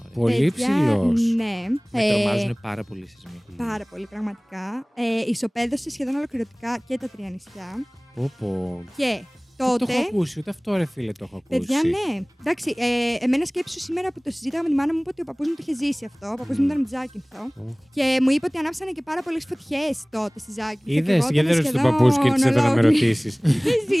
Πολύ Παιδιά, ψηλό. Ναι. Με Ε, τρομάζουν πάρα πολύ σεισμοί. Πάρα πολύ, πραγματικά. Ε, ισοπαίδωσε σχεδόν ολοκληρωτικά και τα τρία νησιά. Πω, πω. Και Δεν Το τότε. έχω ακούσει, ούτε αυτό ρε φίλε το έχω ακούσει. Παιδιά, ναι. Εντάξει, ε, εμένα σκέψου σήμερα που το συζήταγα με τη μάνα μου, είπε ότι ο παππούς μου το είχε ζήσει αυτό. Ο παππούς μου Μμ. ήταν με τη Ζάκυνθο. Ω. Και μου είπε ότι ανάψανε και πάρα πολλές φωτιές τότε στη Ζάκυνθο. και Είδες, εγώ γιατί δεν ήταν ρωτήσει τον σχεδόν παππούς σου και ήρθε εδώ να με ολόκληρη. ρωτήσεις. Εσύ,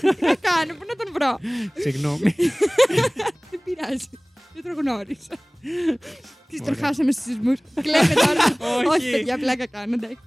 τι να κάνω, πού να τον βρω; Συγγνώμη. Δεν πειράζει. Δεν τον γνώρισα. Τις τον Ωραία. χάσαμε στους σεισμούς. Κλαίμε τώρα. Όχι. Όχι, παιδιά, πλάκα κάνω, εντάξει.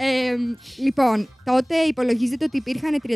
Ε, λοιπόν, τότε υπολογίζεται ότι υπήρχαν 33.000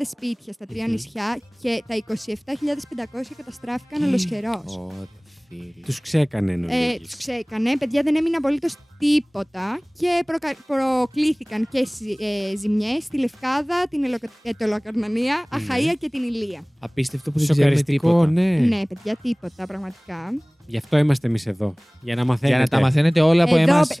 σπίτια στα τρία Μμμ. νησιά και τα 27.500 καταστράφηκαν ολοσχερός. Ωραία, φίλοι. Τους ξέκανε Ε, εννοεί. τους ξέκανε. Παιδιά δεν έμεινε απολύτως τίποτα και προκα... προκλήθηκαν και ζη... ε, ζημιές στη Λευκάδα, την Ελοκα... Ετωλοκαρνανία, Αχαία και την Ηλία. Απίστευτο που δεν ξέρουμε Σοκαριστικό, τίποτα. ναι. Ναι, παιδιά, τίποτα πραγματικά. Γι' αυτό είμαστε εμείς εδώ. Για να μαθαίνετε. Για να τα μαθαίνετε όλα από Εδώ εμάς. πε-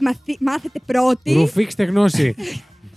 μαθη- μάθετε πρώτοι. Ρουφήξτε γνώση.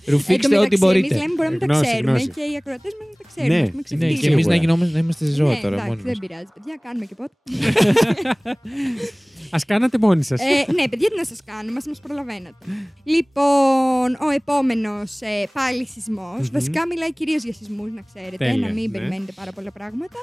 Ρουφήξτε ό,τι Εμείς μπορείτε. λέμε μπορούμε να τα Γνώση, ξέρουμε γνώση. και οι ακροατές μας να τα ξέρουν. Ναι, να έχουμε ναι, Ναι, ξεφτύσει. και εμείς να Σίγουρα. γινόμαστε να είμαστε ζώα Ναι, τώρα εντάξει, μόνοι δεν μας. πειράζει, παιδιά, κάνουμε και πότε. Α κάνατε μόνοι σας. ε, ναι, παιδιά, τι να σας κάνουμε, μας προλαβαίνετε. λοιπόν, ο επόμενος ε, πάλι σεισμός. Μμμ. Βασικά μιλάει κυρίως για σεισμούς, να ξέρετε, Τέλεια, να μην ναι. περιμένετε πάρα πολλά πράγματα.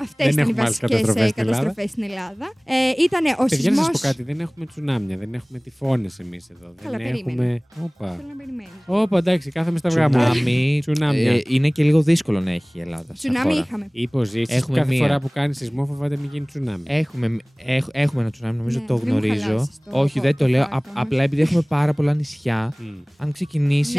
Αυτές Δεν ήταν οι έχουμε άλλες βασικές καταστροφές στην Ελλάδα. καταστροφέ στην Ελλάδα. Ε, ήταν ο Παιδιά, να σεισμό. σας πω κάτι. Δεν έχουμε τσουνάμια, δεν έχουμε τυφώνες εμείς εδώ. Καλά, δεν περίμενε. έχουμε. Όπα. Θέλω να περιμένεις. Όπα, εντάξει, κάθομαι στα αυγά μου. Τσουνάμι. Τσουνάμια. ε, Είναι και λίγο δύσκολο να έχει η Ελλάδα. σαν Τσουνάμι χώρα. είχαμε. Είπε ο Ζήσης, Έχουμε κάθε μία. φορά που κάνεις σεισμό φοβάται μην γίνει τσουνάμι. Έχουμε, έχ- έχουμε ένα τσουνάμι, νομίζω Ναι, το μην μου γνωρίζω. χαλάσεις το- Όχι, δεν το το λέω. φάκο απ- μας. απλά επειδή έχουμε πάρα πολλά νησιά, Μμ. Αν ξεκινήσει,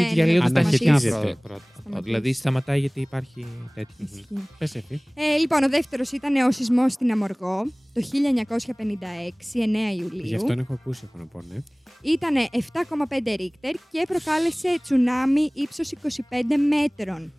Ναι, ναι, διαλύονται τα αρχικά αναχαιτίζεται. πρώτα. πρώτα. Σταματήσει. Δηλαδή σταματάει γιατί υπάρχει τέτοιο. Ισχύει. Πες, Εφη. Ε, λοιπόν, ο δεύτερος ήταν ο σεισμός στην Αμοργό το 1956, 9 Ιουλίου. Γι' αυτόν έχω ακούσει, έχω να πω, ναι. Ήταν 7,5 ρίχτερ και προκάλεσε τσουνάμι ύψος 25 μέτρων.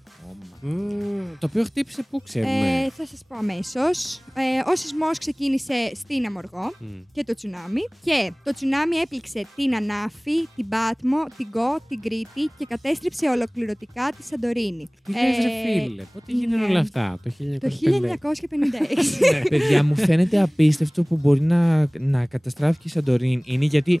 Μμμ, Το οποίο χτύπησε πού ξέρουμε. Ε, θα σας πω αμέσως. Ε, ο σεισμός ξεκίνησε στην Αμοργό Μμ. και το τσουνάμι και το τσουνάμι έπληξε την Ανάφη, την Πάτμο, την Κο, την Κρήτη και κατέστρεψε ολοκληρωτικά τη Σαντορίνη. Τι λες ρε Ε, φίλε, πότε γίνανε ναι. όλα αυτά, το Το 1950. 1956. Παιδιά, μου φαίνεται απίστευτο που μπορεί να, να καταστράφει και η Σαντορίνη. Είναι γιατί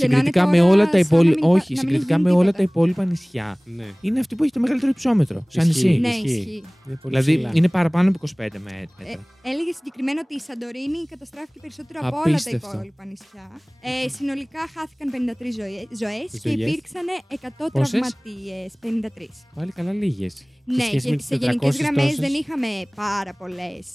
Συγκριτικά είναι με τώρα όλα τα σαν υπόλοιπα. να μην υπά- Όχι, να μην συγκριτικά έχει με γίνει όλα τα τίποτα. υπόλοιπα νησιά. Ναι. Είναι αυτή που έχει το μεγαλύτερο υψόμετρο. Σαν Ισχύει. νησί. Ναι, Ισχύει. ισχύει. Είναι πολύ Δηλαδή ψηλά. είναι παραπάνω από 25 μέτρα. Ε, έλεγε συγκεκριμένα ότι η Σαντορίνη καταστράφηκε περισσότερο από όλα τα Απίστευτο. υπόλοιπα νησιά. Ε, συνολικά χάθηκαν 53 ζωέ και Ζωές. υπήρξαν 100 Πόσες; τραυματίες. 53. Πάλι καλά λίγες. Ναι, και σε γενικές γραμμές δεν είχαμε πάρα πολλές.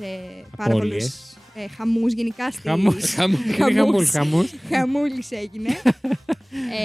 Ε, πάρα πολλούς, Απώλειες. ε, χαμούς γενικά στη. Χαμός. Χαμούς. Χαμούλ, χαμούλ. Χαμούλης έγινε.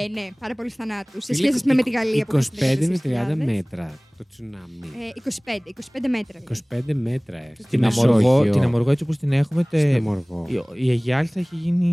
ε, ναι, πάρα πολλούς θανάτους. Σε σχέση με, με τη Γαλλία που 25 είναι 30 34.000. μέτρα το τσουνάμι. Ε, 25, 25 μέτρα. λέει. 25 μέτρα. ε. Στην Την Μεσόγειο. αμοργό, την αμοργό έτσι όπως την έχουμε, τε- Στην Αμοργό. η, η Αιγιάλ θα έχει γίνει...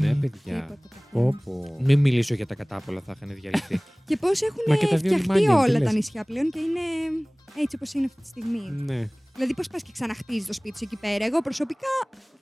Ναι, παιδιά. Τίποτα, Πω, παιδιά. πω. Μην μιλήσω για τα κατάπολα, θα είχαν διαλυθεί. Και πώς Μα και τα έχουν δύο φτιαχτεί λιμάνια, τι όλα τα λες. νησιά πλέον και είναι έτσι όπως είναι αυτή τη στιγμή. Ναι. Δηλαδή, πώς πας και ξαναχτίζεις το σπίτι σου εκεί πέρα; Εγώ προσωπικά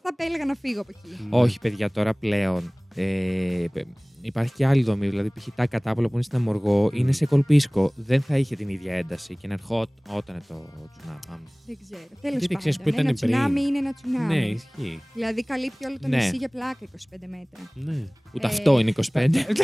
θα επέλεγα να φύγω από εκεί. Ναι. Όχι, παιδιά, τώρα πλέον. Ε, π- υπάρχει και άλλη δομή. Δηλαδή, π.χ. τα κατάπολα που είναι στην Αμοργό Μμ. είναι σε κολπίσκο. Δεν θα είχε την ίδια ένταση και να ερχόταν το τσουνάμι. Δεν ξέρω. Τέλος Γιατί πάντων. ξέρεις που ήταν ένα πριν. τσουνάμι είναι ένα τσουνάμι. Ναι, ισχύει. Δηλαδή, καλύπτει όλο το Ναι. νησί για πλάκα 25 μέτρα. Ναι. Ούτε Ε, αυτό είναι 25.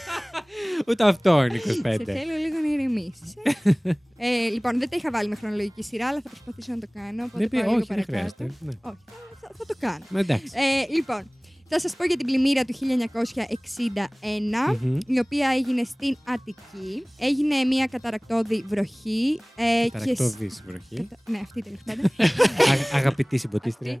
Ούτε αυτό είναι Σε 25. θέλω λίγο να ηρεμήσεις. ε, λοιπόν, δεν τα είχα βάλει με χρονολογική σειρά, αλλά θα προσπαθήσω να το κάνω. Οπότε Δεν πει, πάω λίγο όχι, δεν παρακάτω. χρειάζεται. Ναι. Όχι, θα, θα το κάνω. Μα εντάξει. Ε, λοιπόν, θα σας πω για την πλημμύρα του 1961, Μμμ. η οποία έγινε στην Αττική. Έγινε μια καταρακτώδη βροχή. Ε, και... Καταρακτώδης βροχή. Κατα- Ναι, αυτή τέλος πάντων. Α- Αγαπητή συμποτίστρια.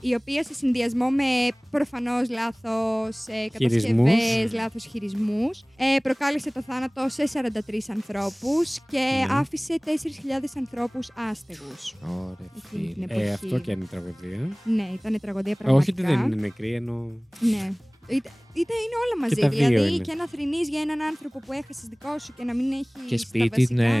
η οποία σε συνδυασμό με προφανώς λάθος ε, Χειρισμούς. κατασκευές, λάθος χειρισμούς, ε, προκάλεσε το θάνατο σε 43 ανθρώπους και Ναι. άφησε 4.000 ανθρώπους άστεγους. Ωραία, Εκείνη την φίλε. εποχή. Ε, αυτό και είναι τραγωδία. Ναι, ήταν τραγωδία Ε, πραγματικά. Όχι ότι δεν είναι νεκροί, ενώ. Ναι. Είτε, είτε είναι όλα μαζί. τα δύο δηλαδή είναι. και να θρυνείς για έναν άνθρωπο που έχασες δικό σου και να μην έχει. Και στα σπίτι, βασικά. ναι,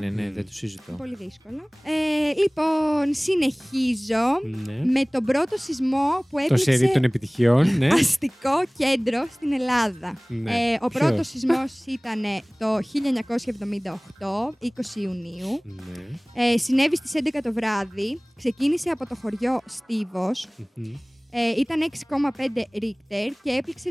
ναι, ναι, Μμ. δεν το συζητώ. Πολύ δύσκολο. Ε, λοιπόν, συνεχίζω Ναι. με τον πρώτο σεισμό που Το έπληξε σερί των επιτυχιών, ναι. αστικό κέντρο στην Ελλάδα. Ναι. Ε, ο Ποιος; πρώτος σεισμός ήταν το 1978, 20 Ιουνίου. Ναι. Ε, συνέβη στις 11 το βράδυ. Ξεκίνησε από το χωριό Στίβος. Μμμ. Ε, ήταν 6,5 Ρίκτερ και έπληξε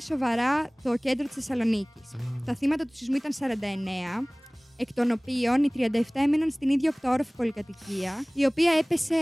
σοβαρά το κέντρο της Θεσσαλονίκης. Τα θύματα του σεισμού ήταν 49, εκ των οποίων οι 37 έμεναν στην ίδια οκτώροφη πολυκατοικία, η οποία έπεσε,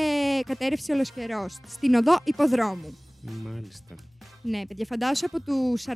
κατέρευσε ολοσχερός, στην οδό υποδρόμου. Μάλιστα. Ναι, παιδιά, φαντάσου από του 49,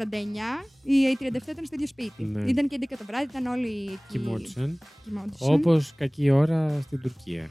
οι 37 ήταν στο ίδιο σπίτι. Ναι. Ήταν και 11 το βράδυ, ήταν όλοι εκεί. Κοιμόντουσαν. κοιμόντουσαν. Όπως κακή ώρα στην Τουρκία.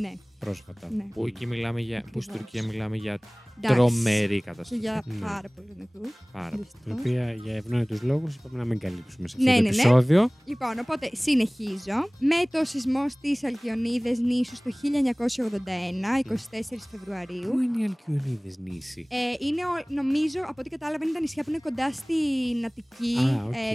Ναι, πρόσφατα. ναι. Που εκεί μιλάμε για. Που στην Ακριβώς. Τουρκία μιλάμε για Εντάξει. τρομερή Και καταστροφή. για Ναι. πάρα πολλούς νεκρούς. Πάρα πολύ. Την οποία για ευνόητους λόγους είπαμε να μην καλύψουμε σε αυτό Ναι, το ναι, ναι. επεισόδιο. Λοιπόν, οπότε συνεχίζω με το σεισμό στις Αλκυονίδες νήσους το 1981, 24 Φεβρουαρίου. Πού είναι οι Αλκυονίδες νήσοι. Ε, είναι, ο- νομίζω, από ό,τι κατάλαβα, είναι τα νησιά που είναι κοντά στην Αττική. Α, οκ. ε,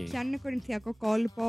πιάνουν κορινθιακό κόλπο.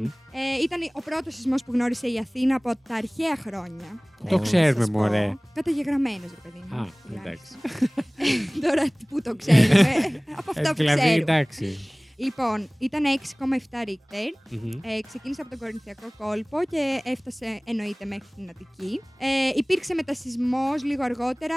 Μμμ. Ε, ήταν ο πρώτος σεισμός που γνώρισε η Αθήνα από τα αρχαία χρόνια. Το Έχω να ξέρουμε, σας πω. μωρέ. Καταγεγραμμένος, ρε παιδί μου. Α, τουλάχιστον. εντάξει. Τώρα που το ξέρουμε. από αυτά Ε, που δηλαδή, ξέρουμε. εντάξει. Λοιπόν, ήταν 6,7 Ρίκτερ. Μμμ. Ε, ξεκίνησε από τον Κορινθιακό κόλπο και έφτασε εννοείται μέχρι την Αττική. Ε, υπήρξε μετασυσμός λίγο αργότερα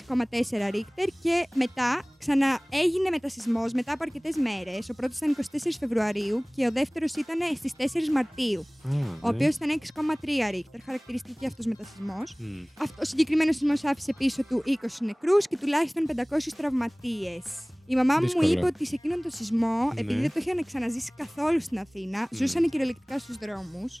6,4 Ρίκτερ και μετά ξανά έγινε μετασυσμός μετά από αρκετές μέρες. Ο πρώτος ήταν 24 Φεβρουαρίου και ο δεύτερος ήταν στις 4 Μαρτίου. Α, Ο ναι. οποίος ήταν 6,3 Ρίκτερ, χαρακτηριστική και αυτός μετασυσμός. Μμ. Αυτό ο συγκεκριμένος σεισμός άφησε πίσω του 20 νεκρούς και τουλάχιστον 500 τραυματίες. Η μαμά μου Δύσκολο. μου είπε ότι σε εκείνον τον σεισμό, Ναι. επειδή δεν το είχαν ξαναζήσει καθόλου στην Αθήνα, Μμ. ζούσαν κυριολεκτικά στους δρόμους.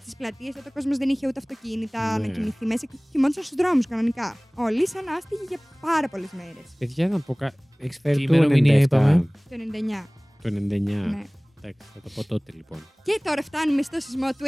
Στις πλατείες, τότε ο κόσμος δεν είχε ούτε αυτοκίνητα Ναι. να κινηθεί μέσα. Κοιμόντουσαν στους δρόμους κανονικά. Όλοι σαν άστιγοι για πάρα πολλές μέρες. Παιδιά, να πω κάτι. Έχεις φέρει Τι το ημερομηνία 97. είπαμε; Το 99. Το 99. Ναι. Εντάξει, θα το πω τότε λοιπόν. Και τώρα φτάνουμε στο σεισμό του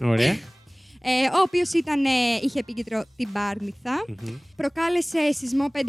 99, Ωραία. ε, ο οποίος είχε επίκεντρο την Πάρνηθα. Μμμ. Προκάλεσε σεισμό 5,9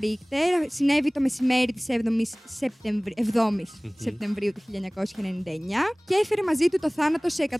Ρίκτερ. Συνέβη το μεσημέρι της 7ης, Σεπτεμβρι... 7ης Μμμ. Σεπτεμβρίου του 1999 και έφερε μαζί του το θάνατο σε 143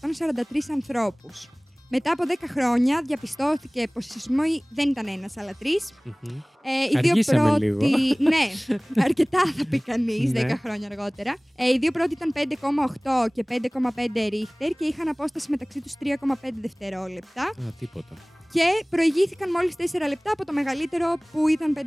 ανθρώπους. Μετά από 10 χρόνια διαπιστώθηκε πως οι σεισμοί δεν ήταν ένας αλλά τρεις. Μμμ. Ε, οι δύο Αργήσαμε πρώτοι, λίγο. ναι, αρκετά θα πει κανείς Ναι. 10 χρόνια αργότερα. Ε, οι δύο πρώτοι ήταν 5,8 και 5,5 ρίχτερ και είχαν απόσταση μεταξύ τους 3,5 δευτερόλεπτα. Α, τίποτα. Και προηγήθηκαν μόλις 4 λεπτά από το μεγαλύτερο που ήταν 5,9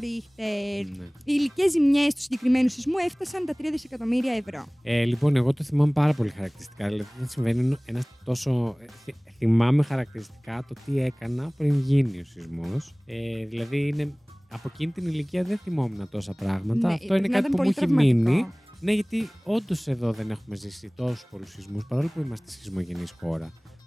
ρίχτερ. Ναι. Οι υλικές ζημιές του συγκεκριμένου σεισμού έφτασαν τα 3 δισεκατομμύρια ευρώ. Ε, λοιπόν, εγώ το θυμάμαι πάρα πολύ χαρακτηριστικά. Δηλαδή, δεν συμβαίνει ένα τόσο. ε, θυ- θυμάμαι χαρακτηριστικά το τι έκανα πριν γίνει ο σεισμός. Ε, δηλαδή, είναι, από εκείνη την ηλικία δεν θυμόμουν τόσα πράγματα. Ναι, Αυτό είναι πρέπει να κάτι ήταν που μου πολύ έχει τραυματικό. μείνει. Ναι, γιατί όντως εδώ δεν έχουμε ζήσει τόσους πολλούς σεισμούς, παρόλο που είμαστε σεισμογενής χώρα.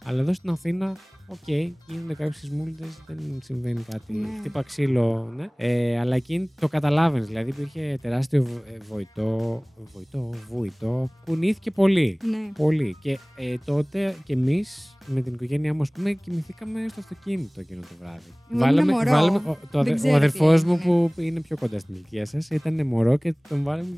Αλλά εδώ στην Αθήνα, οκ, γίνονται κάποιοι σεισμούλτε, δεν συμβαίνει κάτι. Ναι. Χτύπα ξύλο, ναι. Ε, αλλά εκείνη το καταλάβαινες. Δηλαδή υπήρχε τεράστιο βο- ε, βοητό, βοητό, βουητό. Κουνήθηκε πολύ. Ναι. Πολύ. Και ε, τότε κι εμείς με την οικογένειά μου, ας πούμε, κοιμηθήκαμε στο αυτοκίνητο εκείνο το βράδυ. Εγώ ήμουν μωρό. ο, το, Δεν αδε- ξέρω ο τι αδερφό μου έγινε. που είναι πιο κοντά στην ηλικία σας ήταν μωρό και τον βάλαμε και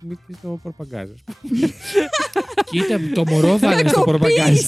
κοιμήθηκε στο πορτμπαγκάζ. ας πούμε. Κοίτα, το μωρό βάλε στο πορπαγκάζ.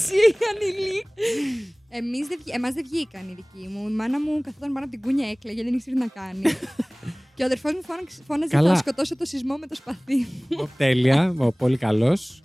Κακοποίηση ανηλίκη. Εμείς δεν, βγ- εμάς δεν βγήκαν οι δικοί μου. Η μάνα μου καθόταν πάνω από την κούνια έκλαιγε, δεν ήξερε τι να κάνει. και ο αδερφός μου φώναξε, φώναζε Καλά. θα σκοτώσω το σεισμό με το σπαθί. Ο, Τέλεια, ο, πολύ καλός.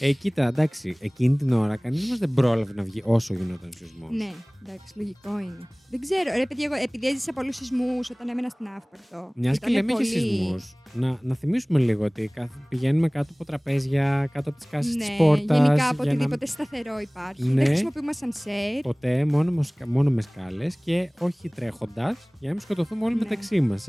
Ε, κοίτα, εντάξει, εκείνη την ώρα κανείς μας δεν πρόλαβε να βγει όσο γινόταν ο σεισμός. ναι, εντάξει, λογικό είναι. Δεν ξέρω, ρε παιδιά, εγώ επειδή έζησα πολλούς σεισμούς όταν έμενα στην Αύπαρτο. Μιας και ήτανε λέμε πολύ- για σεισμούς, να, να θυμίσουμε λίγο ότι καθ- πηγαίνουμε κάτω από τραπέζια, κάτω από τις κάσεις Ναι, τη πόρτας. γενικά από οτιδήποτε σταθερό υπάρχει. Ναι. Δεν χρησιμοποιούμε σανσέρ. Ποτέ μόνο, με σκα- μόνο με σκάλες και όχι τρέχοντας για να μην σκοτωθούμε όλοι Ναι. μεταξύ μας.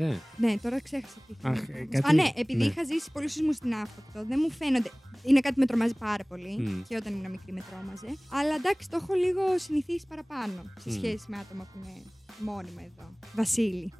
Ε. Ναι, τώρα ξέχασα τι θέλω Αχ, να πω. ε, κάτι- Α, ναι, επειδή ναι. είχα ζήσει πολλούς σεισμούς στην Αύπακτο, δεν μου φαίνονται. Είναι κάτι που με τρομάζει πάρα πολύ. Μμ. Και όταν ήμουν μικρή με τρόμαζε. Αλλά εντάξει, το έχω λίγο συνηθίσει παραπάνω σε Μμ. σχέση με άτομα που είναι μόνιμα εδώ. Βασίλη.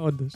Όντως.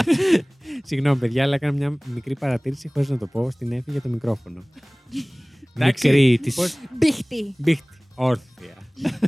Συγγνώμη, παιδιά, αλλά έκανα μια μικρή παρατήρηση χωρίς να το πω στην Εύη για το μικρόφωνο. Εντάξει, Μικρή της. πώς- Μπιχτή. Μπίχτη. Όρθια.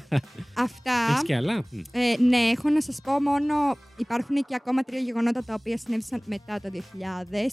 Αυτά. Έχεις και άλλα; Μμ. Ε, ναι, έχω να σας πω μόνο. Υπάρχουν και ακόμα τρία γεγονότα τα οποία συνέβησαν μετά το 2000.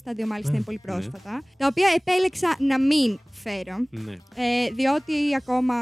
Τα δύο μάλιστα Α, είναι πολύ ναι. πρόσφατα. Τα οποία επέλεξα να μην φέρω. Ναι. Ε, διότι ακόμα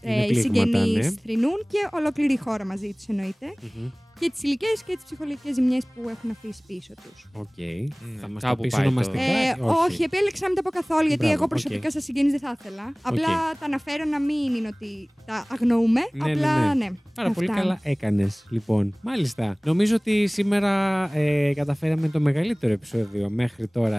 Είναι ε, οι πλήγματα, συγγενείς ναι. θρηνούν και ολόκληρη η χώρα μαζί τους εννοείται. Μμμ. Και τις υλικές και τις ψυχολογικές ζημιές που έχουν αφήσει πίσω τους. Οκ. Ναι, Θα μας το κάπου πεις πάει το- ονομαστικά. Ε, όχι. επέλεξα να μην τα πω καθόλου, γιατί Μπράβο, εγώ οκ. προσωπικά στα συγγενείς δεν θα ήθελα. Απλά τα αναφέρω να μην είναι ότι τα αγνοούμε. Ναι, ναι, απλά ναι. ναι. Πάρα πολύ Αυτά. καλά έκανες, λοιπόν. Μάλιστα. Νομίζω ότι σήμερα ε, καταφέραμε το μεγαλύτερο επεισόδιο μέχρι τώρα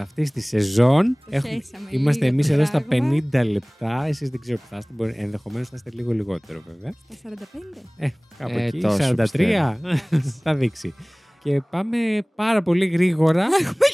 αυτής της σεζόν. Το χέσαμε είμαστε λίγο εμείς το εδώ στα πράγμα. 50 λεπτά. Εσείς δεν ξέρω που θα είστε. Ενδεχομένως θα είστε λίγο λιγότερο, βέβαια. Στα 45. Ε, κάπου Ε, εκεί. τόσο 43. θα δείξει. Και πάμε πάρα πολύ γρήγορα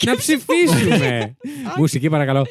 να ψηφίσουμε. Μουσική, παρακαλώ.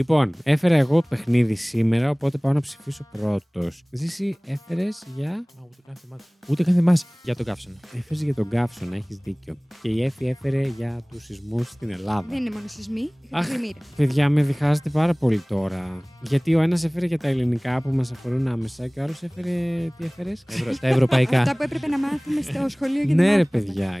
Λοιπόν, έφερα εγώ παιχνίδι σήμερα, οπότε πάω να ψηφίσω πρώτος. Ζήση, έφερες για; Α, Ούτε καν θυμάσαι. Ούτε καν θυμάσαι για τον καύσωνα. Έφερες για τον καύσωνα, έχεις δίκιο. Και η Εφη έφερε για τους σεισμούς στην Ελλάδα. Δεν είναι μόνο σεισμοί. Αχ. Είχα πλημμύρα. Παιδιά, με διχάζετε πάρα πολύ τώρα. Γιατί ο ένας έφερε για τα ελληνικά που μας αφορούν άμεσα και ο άλλος έφερε. Τι έφερες; Τα ευρωπαϊκά. Αυτά που έπρεπε να μάθουμε στο σχολείο για Ναι, ρε μάθαμε. παιδιά.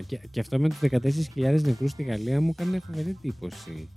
Και, και αυτό με τους 14.000 νεκρούς στη Γαλλία μου έκανε φοβερή εντύπωση.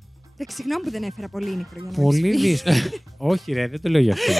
Εντάξει, συγγνώμη που δεν έφερα πολύ νεκρό για να Πολύ με ψηφίσει. δύσκολο. Όχι, ρε, δεν το λέω γι' αυτό.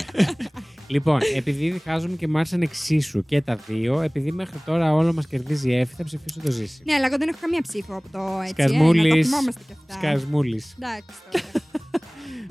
λοιπόν, επειδή διχάζομαι και μ' άρεσαν εξίσου και τα δύο, επειδή μέχρι τώρα όλο μα κερδίζει η Εφη, θα ψηφίσω το ζήσει. Ναι, αλλά εγώ δεν έχω καμία ψήφο από το έτσι. Σκασμούλης. Ε, να το θυμόμαστε κι αυτά. Σκασμούλη. Εντάξει τώρα.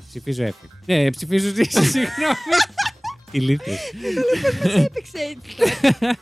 Ψηφίζω Εφη. Ναι, ψηφίζω ζήσει, συγγνώμη. Ηλίθιος. Πώς έπαιξε έτσι τώρα.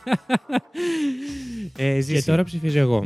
Ε, Και ζήσει. τώρα ψηφίζω εγώ.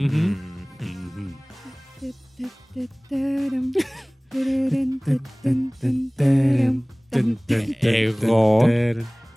Μμμ. Μμμ. Μμμ. Εγώ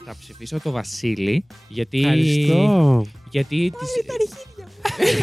θα ψηφίσω το Βασίλη γιατί. Ευχαριστώ. Γιατί. της- τα αρχίδια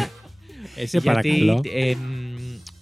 μου. Ε, Σε γιατί, παρακαλώ.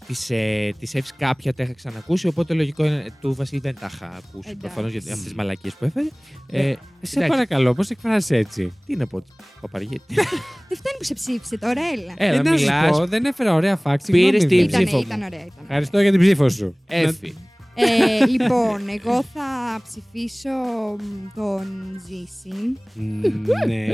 Ε, μ, Της, ε, της Εύης κάποια τα είχα ξανακούσει, οπότε λογικό είναι, του Βασίλη δεν τα είχα ακούσει Εντάξει. προφανώς γιατί από τις μαλακίες που έφερε. Ε, Ε, Σε εντάξει. παρακαλώ, πώς εκφράζεις έτσι; τι να πω, παπαριέ. Δεν φτάνει που σε ψήφισε τώρα, έλα. Έλα, Ε, να σου μιλάς, πω, δεν έφερα ωραία φάξη. Πήρες συγγνώμη, την βέβαια. Ήταν, ψήφο μου. ήταν ωραία. Ήταν Ευχαριστώ για την ψήφο σου. Έφη. Ε, λοιπόν, εγώ θα ψηφίσω μ, τον Ζήση. Μ, Ναι.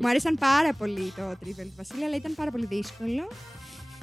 Μου άρεσαν πάρα πολύ το Trivial του Βασίλη, αλλά ήταν πάρα πολύ δύσκολο.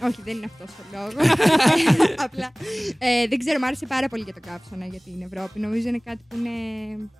Όχι, δεν είναι αυτός ο λόγος. Απλά ε, δεν ξέρω, μου άρεσε πάρα πολύ για το καύσωνα για την Ευρώπη. Νομίζω είναι κάτι που είναι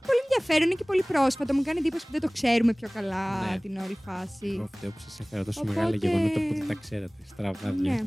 πολύ ενδιαφέρον είναι και πολύ πρόσφατο. Μου κάνει εντύπωση που δεν το ξέρουμε πιο καλά Ναι. την όλη φάση. Εγώ φταίω που σας έφερα τόσο Οπότε- μεγάλα γεγονότα που δεν τα ξέρατε. Στραβάδια. Ναι,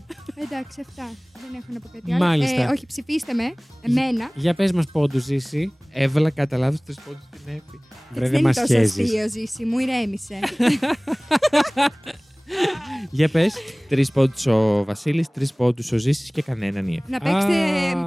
εντάξει, αυτά. Δεν έχω να πω κάτι άλλο. Μάλιστα. Ε, όχι, ψηφίστε με. Εμένα. Για πες μας πόντους ζήσει. Έβαλα κατά λάθος τρεις πόντους στην Εφη. Βρε, δεν δεν είναι μας τόσο χέζεις. αστείο, Ζήση. Μου ηρέμησε. Για πες. Τρεις πόντους ο Βασίλης, τρεις πόντους ο Ζήσης και κανέναν η Εφη. να παίξετε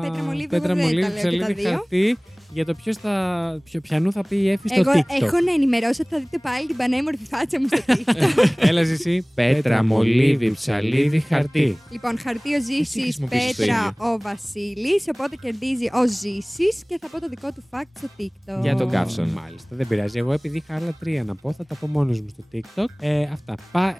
πέτρα μολύβι, εγώ Πέτρα δεν τα μολύβι, λέω και τα ψαλίδι, δύο. χαρτί. Για το ποιος θα. Ποιο, ποιανού θα πει η Εφη στο Εγώ TikTok. έχω να ενημερώσω ότι θα δείτε πάλι την πανέμορφη φάτσα μου στο TikTok. Έλα εσύ. Πέτρα, μολύβι, ψαλίδι, χαρτί. λοιπόν, χαρτί ο Ζήσης, χρησιμοποιήσεις το πέτρα ίδιο. ο Βασίλης. Οπότε κερδίζει ο Ζήσης και θα πω το δικό του fact στο TikTok. Για τον Ω, καύσωνα. Μάλιστα, δεν πειράζει. Εγώ επειδή είχα άλλα τρία να πω, θα τα πω μόνος μου στο TikTok. Ε, αυτά. Πα,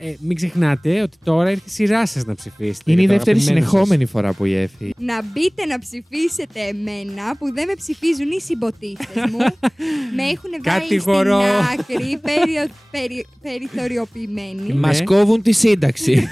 ε, μην ξεχνάτε ότι τώρα ήρθε η σειρά σας να ψηφίσετε. Είναι η για το δεύτερη αγαπημένο σας. συνεχόμενη φορά που η Εφη. Να μπείτε να ψηφίσετε εμένα που δεν με ψηφίζουν οι συμποτίστες μου. με έχουν βάλει Κατηγορώ. στην άκρη, περιο, περι, περιθωριοποιημένοι. Ναι. Μα κόβουν τη σύνταξη.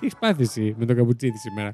Τι έχει πάθει εσύ με τον καπουτσίτη σήμερα.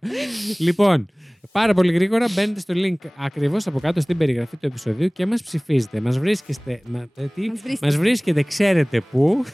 λοιπόν, πάρα πολύ γρήγορα μπαίνετε στο link ακριβώς από κάτω στην περιγραφή του επεισοδίου και μας ψηφίζετε. Μας βρίσκεστε. Μα, ε, τι, Μας βρίσκετε. μας βρίσκετε, ξέρετε πού.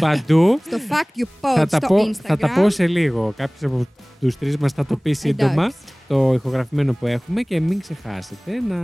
Παντού. Στο fact you post θα, τα στο πω, Instagram. θα τα πω σε λίγο. Κάποιος από τους τρεις μας θα το πει σύντομα. Εντάξει. Το ηχογραφημένο που έχουμε και μην ξεχάσετε να.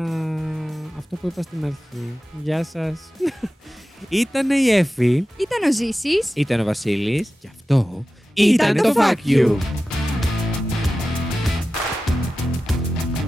Αυτό που είπα στην αρχή. Γεια σας. Ήταν η Εφη. Ήταν ο Ζήσης. Ήταν ο Βασίλης. Γι' αυτό Ήταν το Fuck You.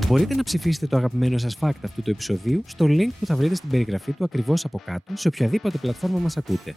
Μπορείτε να ψηφίσετε το αγαπημένο σας fact αυτού του επεισοδίου στο link που θα βρείτε στην περιγραφή του ακριβώς από κάτω σε οποιαδήποτε πλατφόρμα μας ακούτε.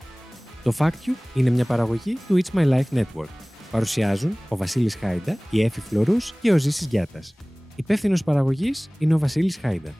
Το Fact You είναι μια παραγωγή του It's My Life Network. Παρουσιάζουν ο Βασίλης Χάιντα, η Έφη Φλωρούς και ο Ζήσης Γιάτας. Υπεύθυνος παραγωγής είναι ο Βασίλης Χάιντα.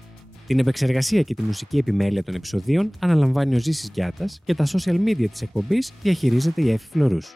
Την επεξεργασία και τη μουσική επιμέλεια των επεισοδίων αναλαμβάνει ο Ζήσης Γιάτας και τα social media της εκπομπής διαχειρίζεται η Έφη Φλωρούς.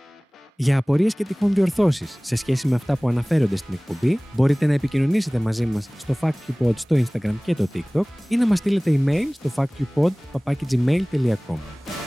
Για απορίες και τυχόν διορθώσεις σε σχέση με αυτά που αναφέρονται στην εκπομπή, μπορείτε να επικοινωνήσετε μαζί μας στο FactUpod στο Instagram και το TikTok ή να μας στείλετε email στο factupod.gmail.com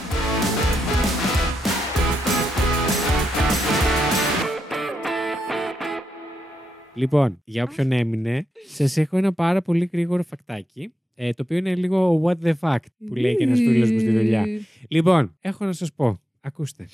Λοιπόν, για όποιον έμεινε, σας έχω ένα πάρα πολύ γρήγορο φακτάκι, ε, το οποίο είναι λίγο what the fact που λέει και ένας φίλος μου στη δουλειά. Λοιπόν, έχω να σας πω. Ακούστε.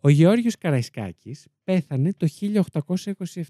Ο Γεώργιος Καραϊσκάκης πέθανε το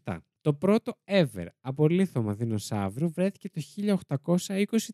1827. Το πρώτο ever απολύθωμα δεινοσαύρου βρέθηκε το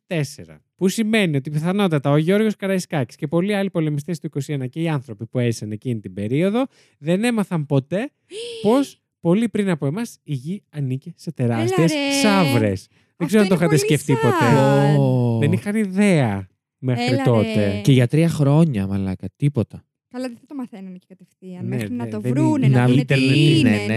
1824. Που σημαίνει ότι πιθανότατα ο Γιώργος Καραϊσκάκης και πολλοί άλλοι πολεμιστές του 21 και οι άνθρωποι που έζησαν εκείνη την περίοδο δεν έμαθαν ποτέ πως πολύ πριν από εμάς η γη ανήκε σε τεράστιες ρε. σαύρες. Δεν ξέρω αν το είναι είχατε πολύ σκεφτεί sad. ποτέ. Πω. Δεν είχαν ιδέα μέχρι Έλα, τότε. ρε. Και για τρία χρόνια, μαλάκα, τίποτα. Καλά, δεν θα το μαθαίνουν και κατευθείαν. Ναι, μέχρι ναι, να το δεν βρούνε, είναι- να να δούνε τι ίντερνετ είναι. είναι, ναι.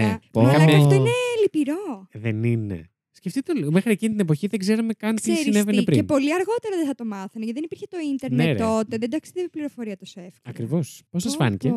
να- Πω. Μαλάκα, Είχαμε- αυτό είναι λυπηρό. Δεν είναι. Σκεφτείτε το λίγο. Μέχρι εκείνη την εποχή δεν ξέραμε καν τι Ξέρεις συνέβαινε τι, πριν. και πολύ αργότερα δεν θα το μάθανε, γιατί δεν υπήρχε το ίντερνετ Ναι, ρε. τότε. Δεν ταξίδευε πληροφορία τόσο εύκολα. Ακριβώς. Πώς σας Πω, φάνηκε; πω.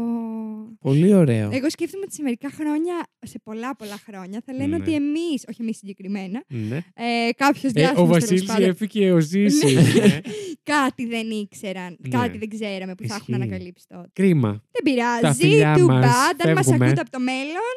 Πολύ ωραίο. Εγώ σκέφτομαι ότι σε μερικά χρόνια, σε πολλά πολλά χρόνια, θα λένε Ναι. ότι εμείς, όχι εμείς συγκεκριμένα, Ναι. ε, κάποιος Ε, διάσημος ο Βασίλης έφυγε ο Ζήση. κάτι δεν ήξεραν, Ναι. κάτι δεν ξέραμε που θα έχουν Ισχύει. ανακαλύψει τότε. Κρίμα. Δεν Τα πειράζει, φιλιά του μας, bad. Αν μας φεύγουμε. ακούτε από το μέλλον,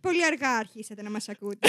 πολύ αργά αρχίσατε να μας ακούτε.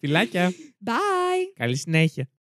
Φιλάκια. Bye! Καλή συνέχεια.